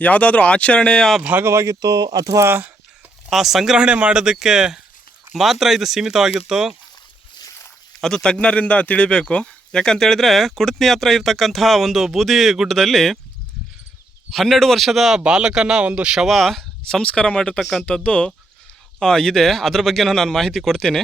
ಯಾವುದಾದ್ರೂ ಆಚರಣೆಯ ಭಾಗವಾಗಿತ್ತು ಅಥವಾ ಆ ಸಂಗ್ರಹಣೆ ಮಾಡೋದಕ್ಕೆ ಮಾತ್ರ ಇದು ಸೀಮಿತವಾಗಿತ್ತು ಅದು ತಜ್ಞರಿಂದ ತಿಳಿಬೇಕು. ಯಾಕಂತೇಳಿದರೆ ಕುಡತ್ನಿ ಹತ್ರ ಇರತಕ್ಕಂತಹ ಒಂದು ಬೂದಿ ಗುಡ್ಡದಲ್ಲಿ ಹನ್ನೆರಡು ವರ್ಷದ ಬಾಲಕನ ಒಂದು ಶವ ಸಂಸ್ಕಾರ ಮಾಡಿರ್ತಕ್ಕಂಥದ್ದು ಇದೆ. ಅದ್ರ ಬಗ್ಗೆನೂ ನಾನು ಮಾಹಿತಿ ಕೊಡ್ತೀನಿ.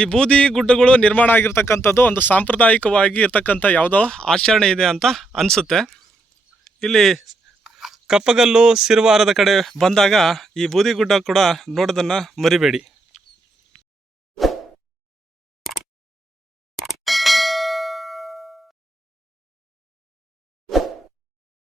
ಈ ಬೂದಿ ಗುಡ್ಡಗಳು ನಿರ್ಮಾಣ ಆಗಿರ್ತಕ್ಕಂಥದ್ದು ಒಂದು ಸಾಂಪ್ರದಾಯಿಕವಾಗಿ ಇರ್ತಕ್ಕಂಥ ಯಾವುದೋ ಆಚರಣೆ ಇದೆ ಅಂತ ಅನಿಸುತ್ತೆ. ಇಲ್ಲಿ ಕಪ್ಪಗಲ್ಲು, ಸಿರುವಾರದ ಕಡೆ ಬಂದಾಗ ಈ ಬೂದಿ ಗುಡ್ಡ ಕೂಡ ನೋಡೋದನ್ನು ಮರಿಬೇಡಿ.